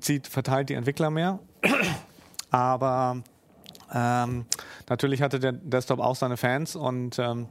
zieht, verteilt die Entwickler mehr. Aber ähm, natürlich hatte der Desktop auch seine Fans und ähm,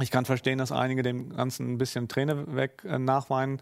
ich kann verstehen, dass einige dem Ganzen ein bisschen Träne weg äh, nachweinen.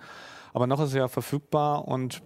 Aber noch ist es ja verfügbar und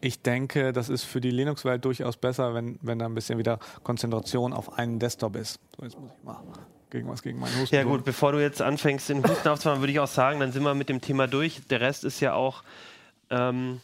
ich denke, das ist für die Linux-Welt durchaus besser, wenn, wenn da ein bisschen wieder Konzentration auf einen Desktop ist. So, jetzt muss ich mal gegen was gegen meinen Husten Ja gut, bevor du jetzt anfängst, den Husten aufzumachen, würde ich auch sagen, dann sind wir mit dem Thema durch. Der Rest ist ja auch ähm,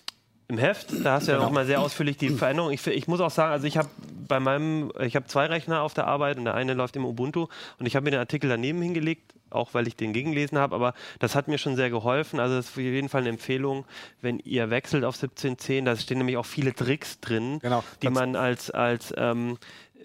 im Heft. Da hast du ja Genau. noch mal sehr ausführlich die Veränderung. Ich, ich muss auch sagen, also ich habe bei meinem, ich habe zwei Rechner auf der Arbeit und der eine läuft im Ubuntu und ich habe mir den Artikel daneben hingelegt, auch weil ich den gegengelesen habe, aber das hat mir schon sehr geholfen. Also das ist auf jeden Fall eine Empfehlung, wenn ihr wechselt auf 17.10. Da stehen nämlich auch viele Tricks drin, Genau. die man als, als ähm,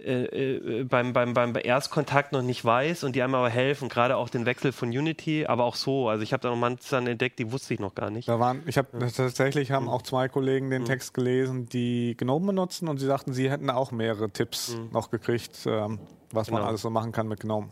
äh, äh, beim, beim, beim Erstkontakt noch nicht weiß und die einem aber helfen, gerade auch den Wechsel von Unity, aber auch so. Also ich habe da noch manche entdeckt, die wusste ich noch gar nicht. Da waren, ich habe tatsächlich Mhm. haben auch zwei Kollegen den Text gelesen, die GNOME benutzen und sie sagten, sie hätten auch mehrere Tipps noch gekriegt, ähm, was man Mhm. Genau. alles so machen kann mit GNOME.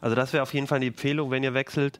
Also das wäre auf jeden Fall die Empfehlung, wenn ihr wechselt.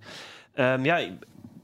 Ähm, ja,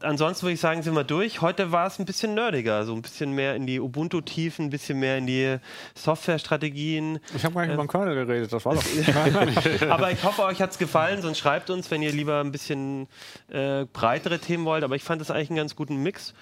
ansonsten würde ich sagen, sind wir durch. Heute war es ein bisschen nerdiger, so ein bisschen mehr in die Ubuntu-Tiefen, ein bisschen mehr in die Software-Strategien. Ich habe gar nicht über den Kernel geredet, das war doch. Aber ich hoffe, euch hat es gefallen, sonst schreibt uns, wenn ihr lieber ein bisschen äh, breitere Themen wollt. Aber ich fand das eigentlich einen ganz guten Mix.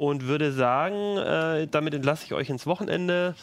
und würde sagen, äh, damit entlasse ich euch ins Wochenende.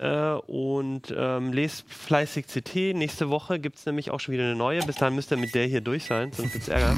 Äh, und ähm, lest fleißig CT. Nächste Woche gibt es nämlich auch schon wieder eine neue. Bis dahin müsst ihr mit der hier durch sein, sonst gibt es Ärger.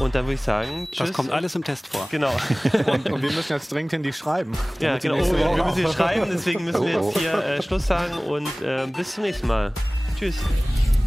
Und dann würde ich sagen, tschüss. Das kommt alles im Test vor. Genau. Und, und wir müssen jetzt dringend hin die schreiben. ja, die genau. Oh, wir müssen hier auch- schreiben, deswegen müssen wir Oh, jetzt hier äh, Schluss sagen und äh, bis zum nächsten Mal. Tschüss.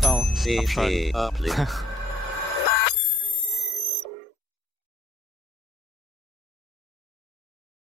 Ciao. Uplink.